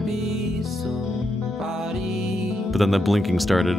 But then the blinking started.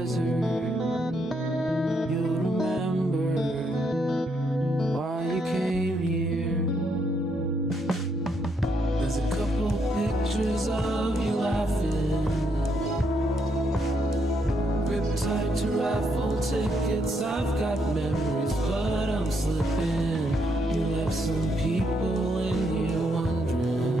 Some people in here wondering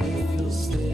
if you'll stay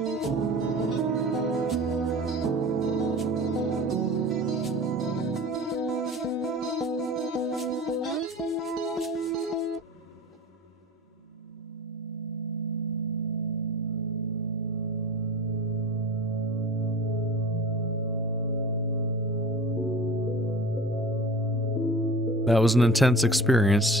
That was an intense experience.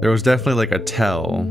There was definitely like a tell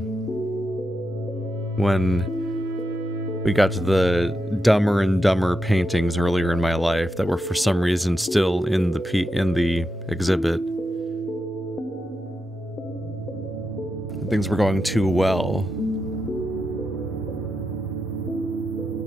when we got to the dumber and dumber paintings earlier in my life that were for some reason still in the in the exhibit. Things were going too well.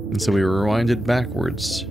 And so we rewinded backwards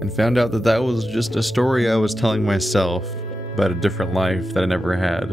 and found out that that was just a story I was telling myself about a different life that I never had.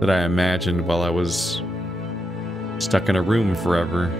That I imagined while I was stuck in a room forever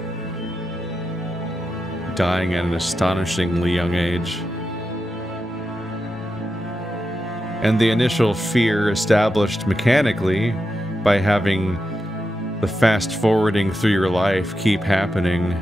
dying at an astonishingly young age. And the initial fear established mechanically by having the fast forwarding through your life keep happening.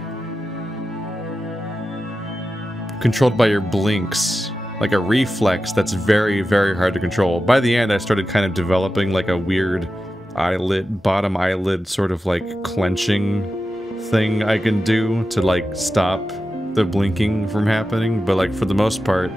Controlled by your blinks, like a reflex that's very, very hard to control. By the end, I started kind of developing like a weird eyelid, bottom eyelid sort of like clenching thing I can do to like stop the blinking from happening, but like for the most part,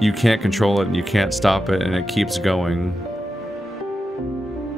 you can't control it and you can't stop it and it keeps going.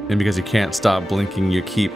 And because you can't stop blinking, you keep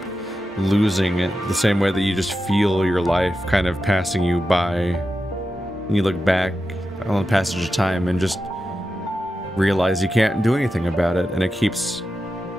losing it the same way that you just feel your life kind of passing you by. And you look back on the passage of time and just realize you can't do anything about it and it keeps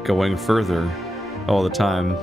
going further all the time.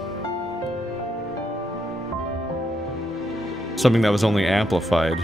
Something that was only amplified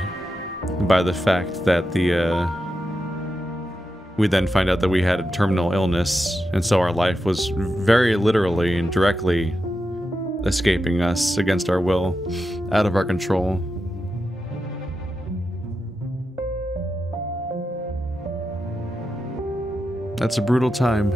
by the fact that the, uh, we then find out that we had a terminal illness, and so our life was very literally and directly escaping us against our will, out of our control. That's a brutal time.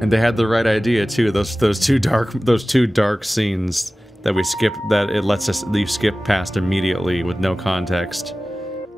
And they had the right idea too. Those those two dark those two dark scenes that we skip that it lets us leave skip past immediately with no context.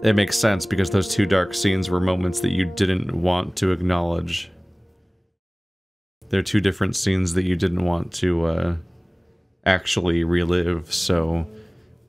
It makes sense because those two dark scenes were moments that you didn't want to acknowledge. They're two different scenes that you didn't want to uh, actually relive, so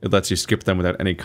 it lets you skip them without any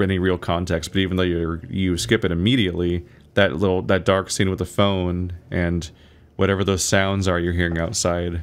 any real context. But even though you you skip it immediately, that little that dark scene with the phone and whatever those sounds are you're hearing outside,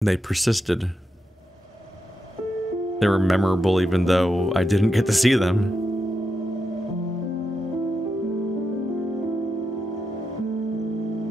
they persisted. They were memorable even though I didn't get to see them.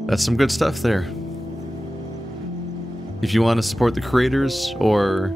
That's some good stuff there. If you want to support the creators or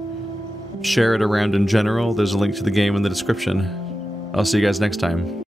share it around in general, there's a link to the game in the description. I'll see you guys next time.